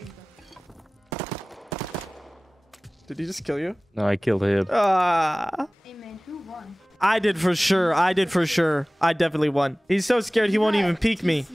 Did he just kill you? No, I killed him. Ah. Hey man, who won? I did for sure. I did for sure. I definitely won. He's so scared he won't even got peek me.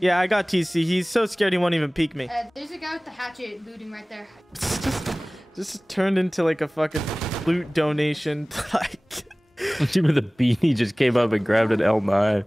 Yeah, I got TC. He's so scared he won't even peek me. Uh, there's a guy with the hatchet looting right there. Just turned into like a fucking loot donation. like, Even the beanie just came up and grabbed an L9.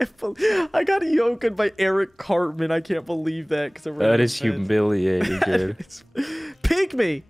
I can't believe I got yoken by Eric Cartman. I can't believe that because That is humiliating, dude. It's, peek me.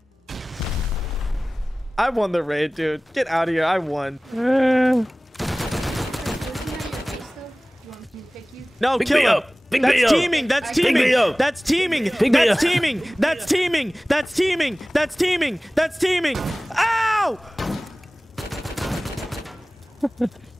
I won the raid, dude. Get out of here. I won. Does he have your face though? You want me to pick you? No, Pick kill me him. up. Pick That's me up. teaming. That's Pick teaming. me up. That's teaming. me That's up. teaming. That's teaming. That's teaming. That's teaming. That's teaming. Ow!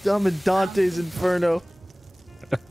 Dumb and Dante's Inferno.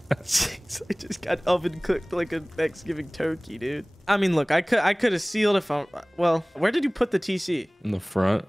Jeez, I just got oven cooked like a Thanksgiving turkey, dude. I mean, look, I could I could have sealed if I'm. well, where did you put the TC? in the front.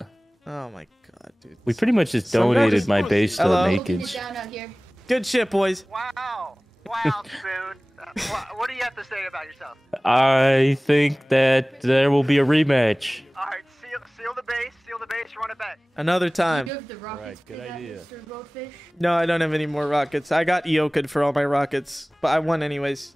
Oh my god, dude. We pretty much just Some donated just- my base to Hello? the Holding it Nakeds. down out here. Good shit, boys. Wow. Wow, Spoon. Uh, what, what do you have to say about yourself? I think that there will be a rematch. All right, seal, seal the base, seal the base, run it back. Another time. have the Alright, good idea. Mr. Goldfish. No, I don't have any more rockets. I got Eoka'd for all my rockets, but I won anyways.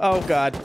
Oh god.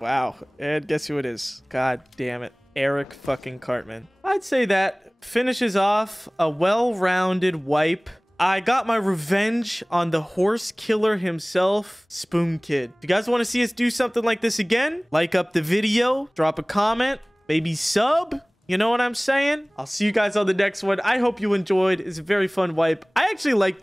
Wow. And guess who it is? God damn it. Eric fucking Cartman. I'd say that finishes off a well-rounded wipe. I got my revenge on the horse killer himself, Spoon Kid. If you guys want to see us do something like this again, like up the video, drop a comment, maybe sub. You know what I'm saying? I'll see you guys on the next one. I hope you enjoyed. It's a very fun wipe. I actually like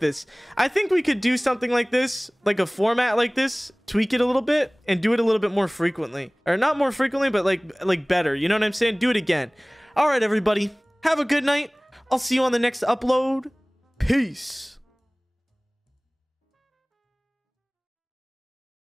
this. I think we could do something like this, like a format like this, tweak it a little bit, and do it a little bit more frequently. Or not more frequently, but like like better. You know what I'm saying? Do it again. All right, everybody. Have a good night. I'll see you on the next upload. Peace.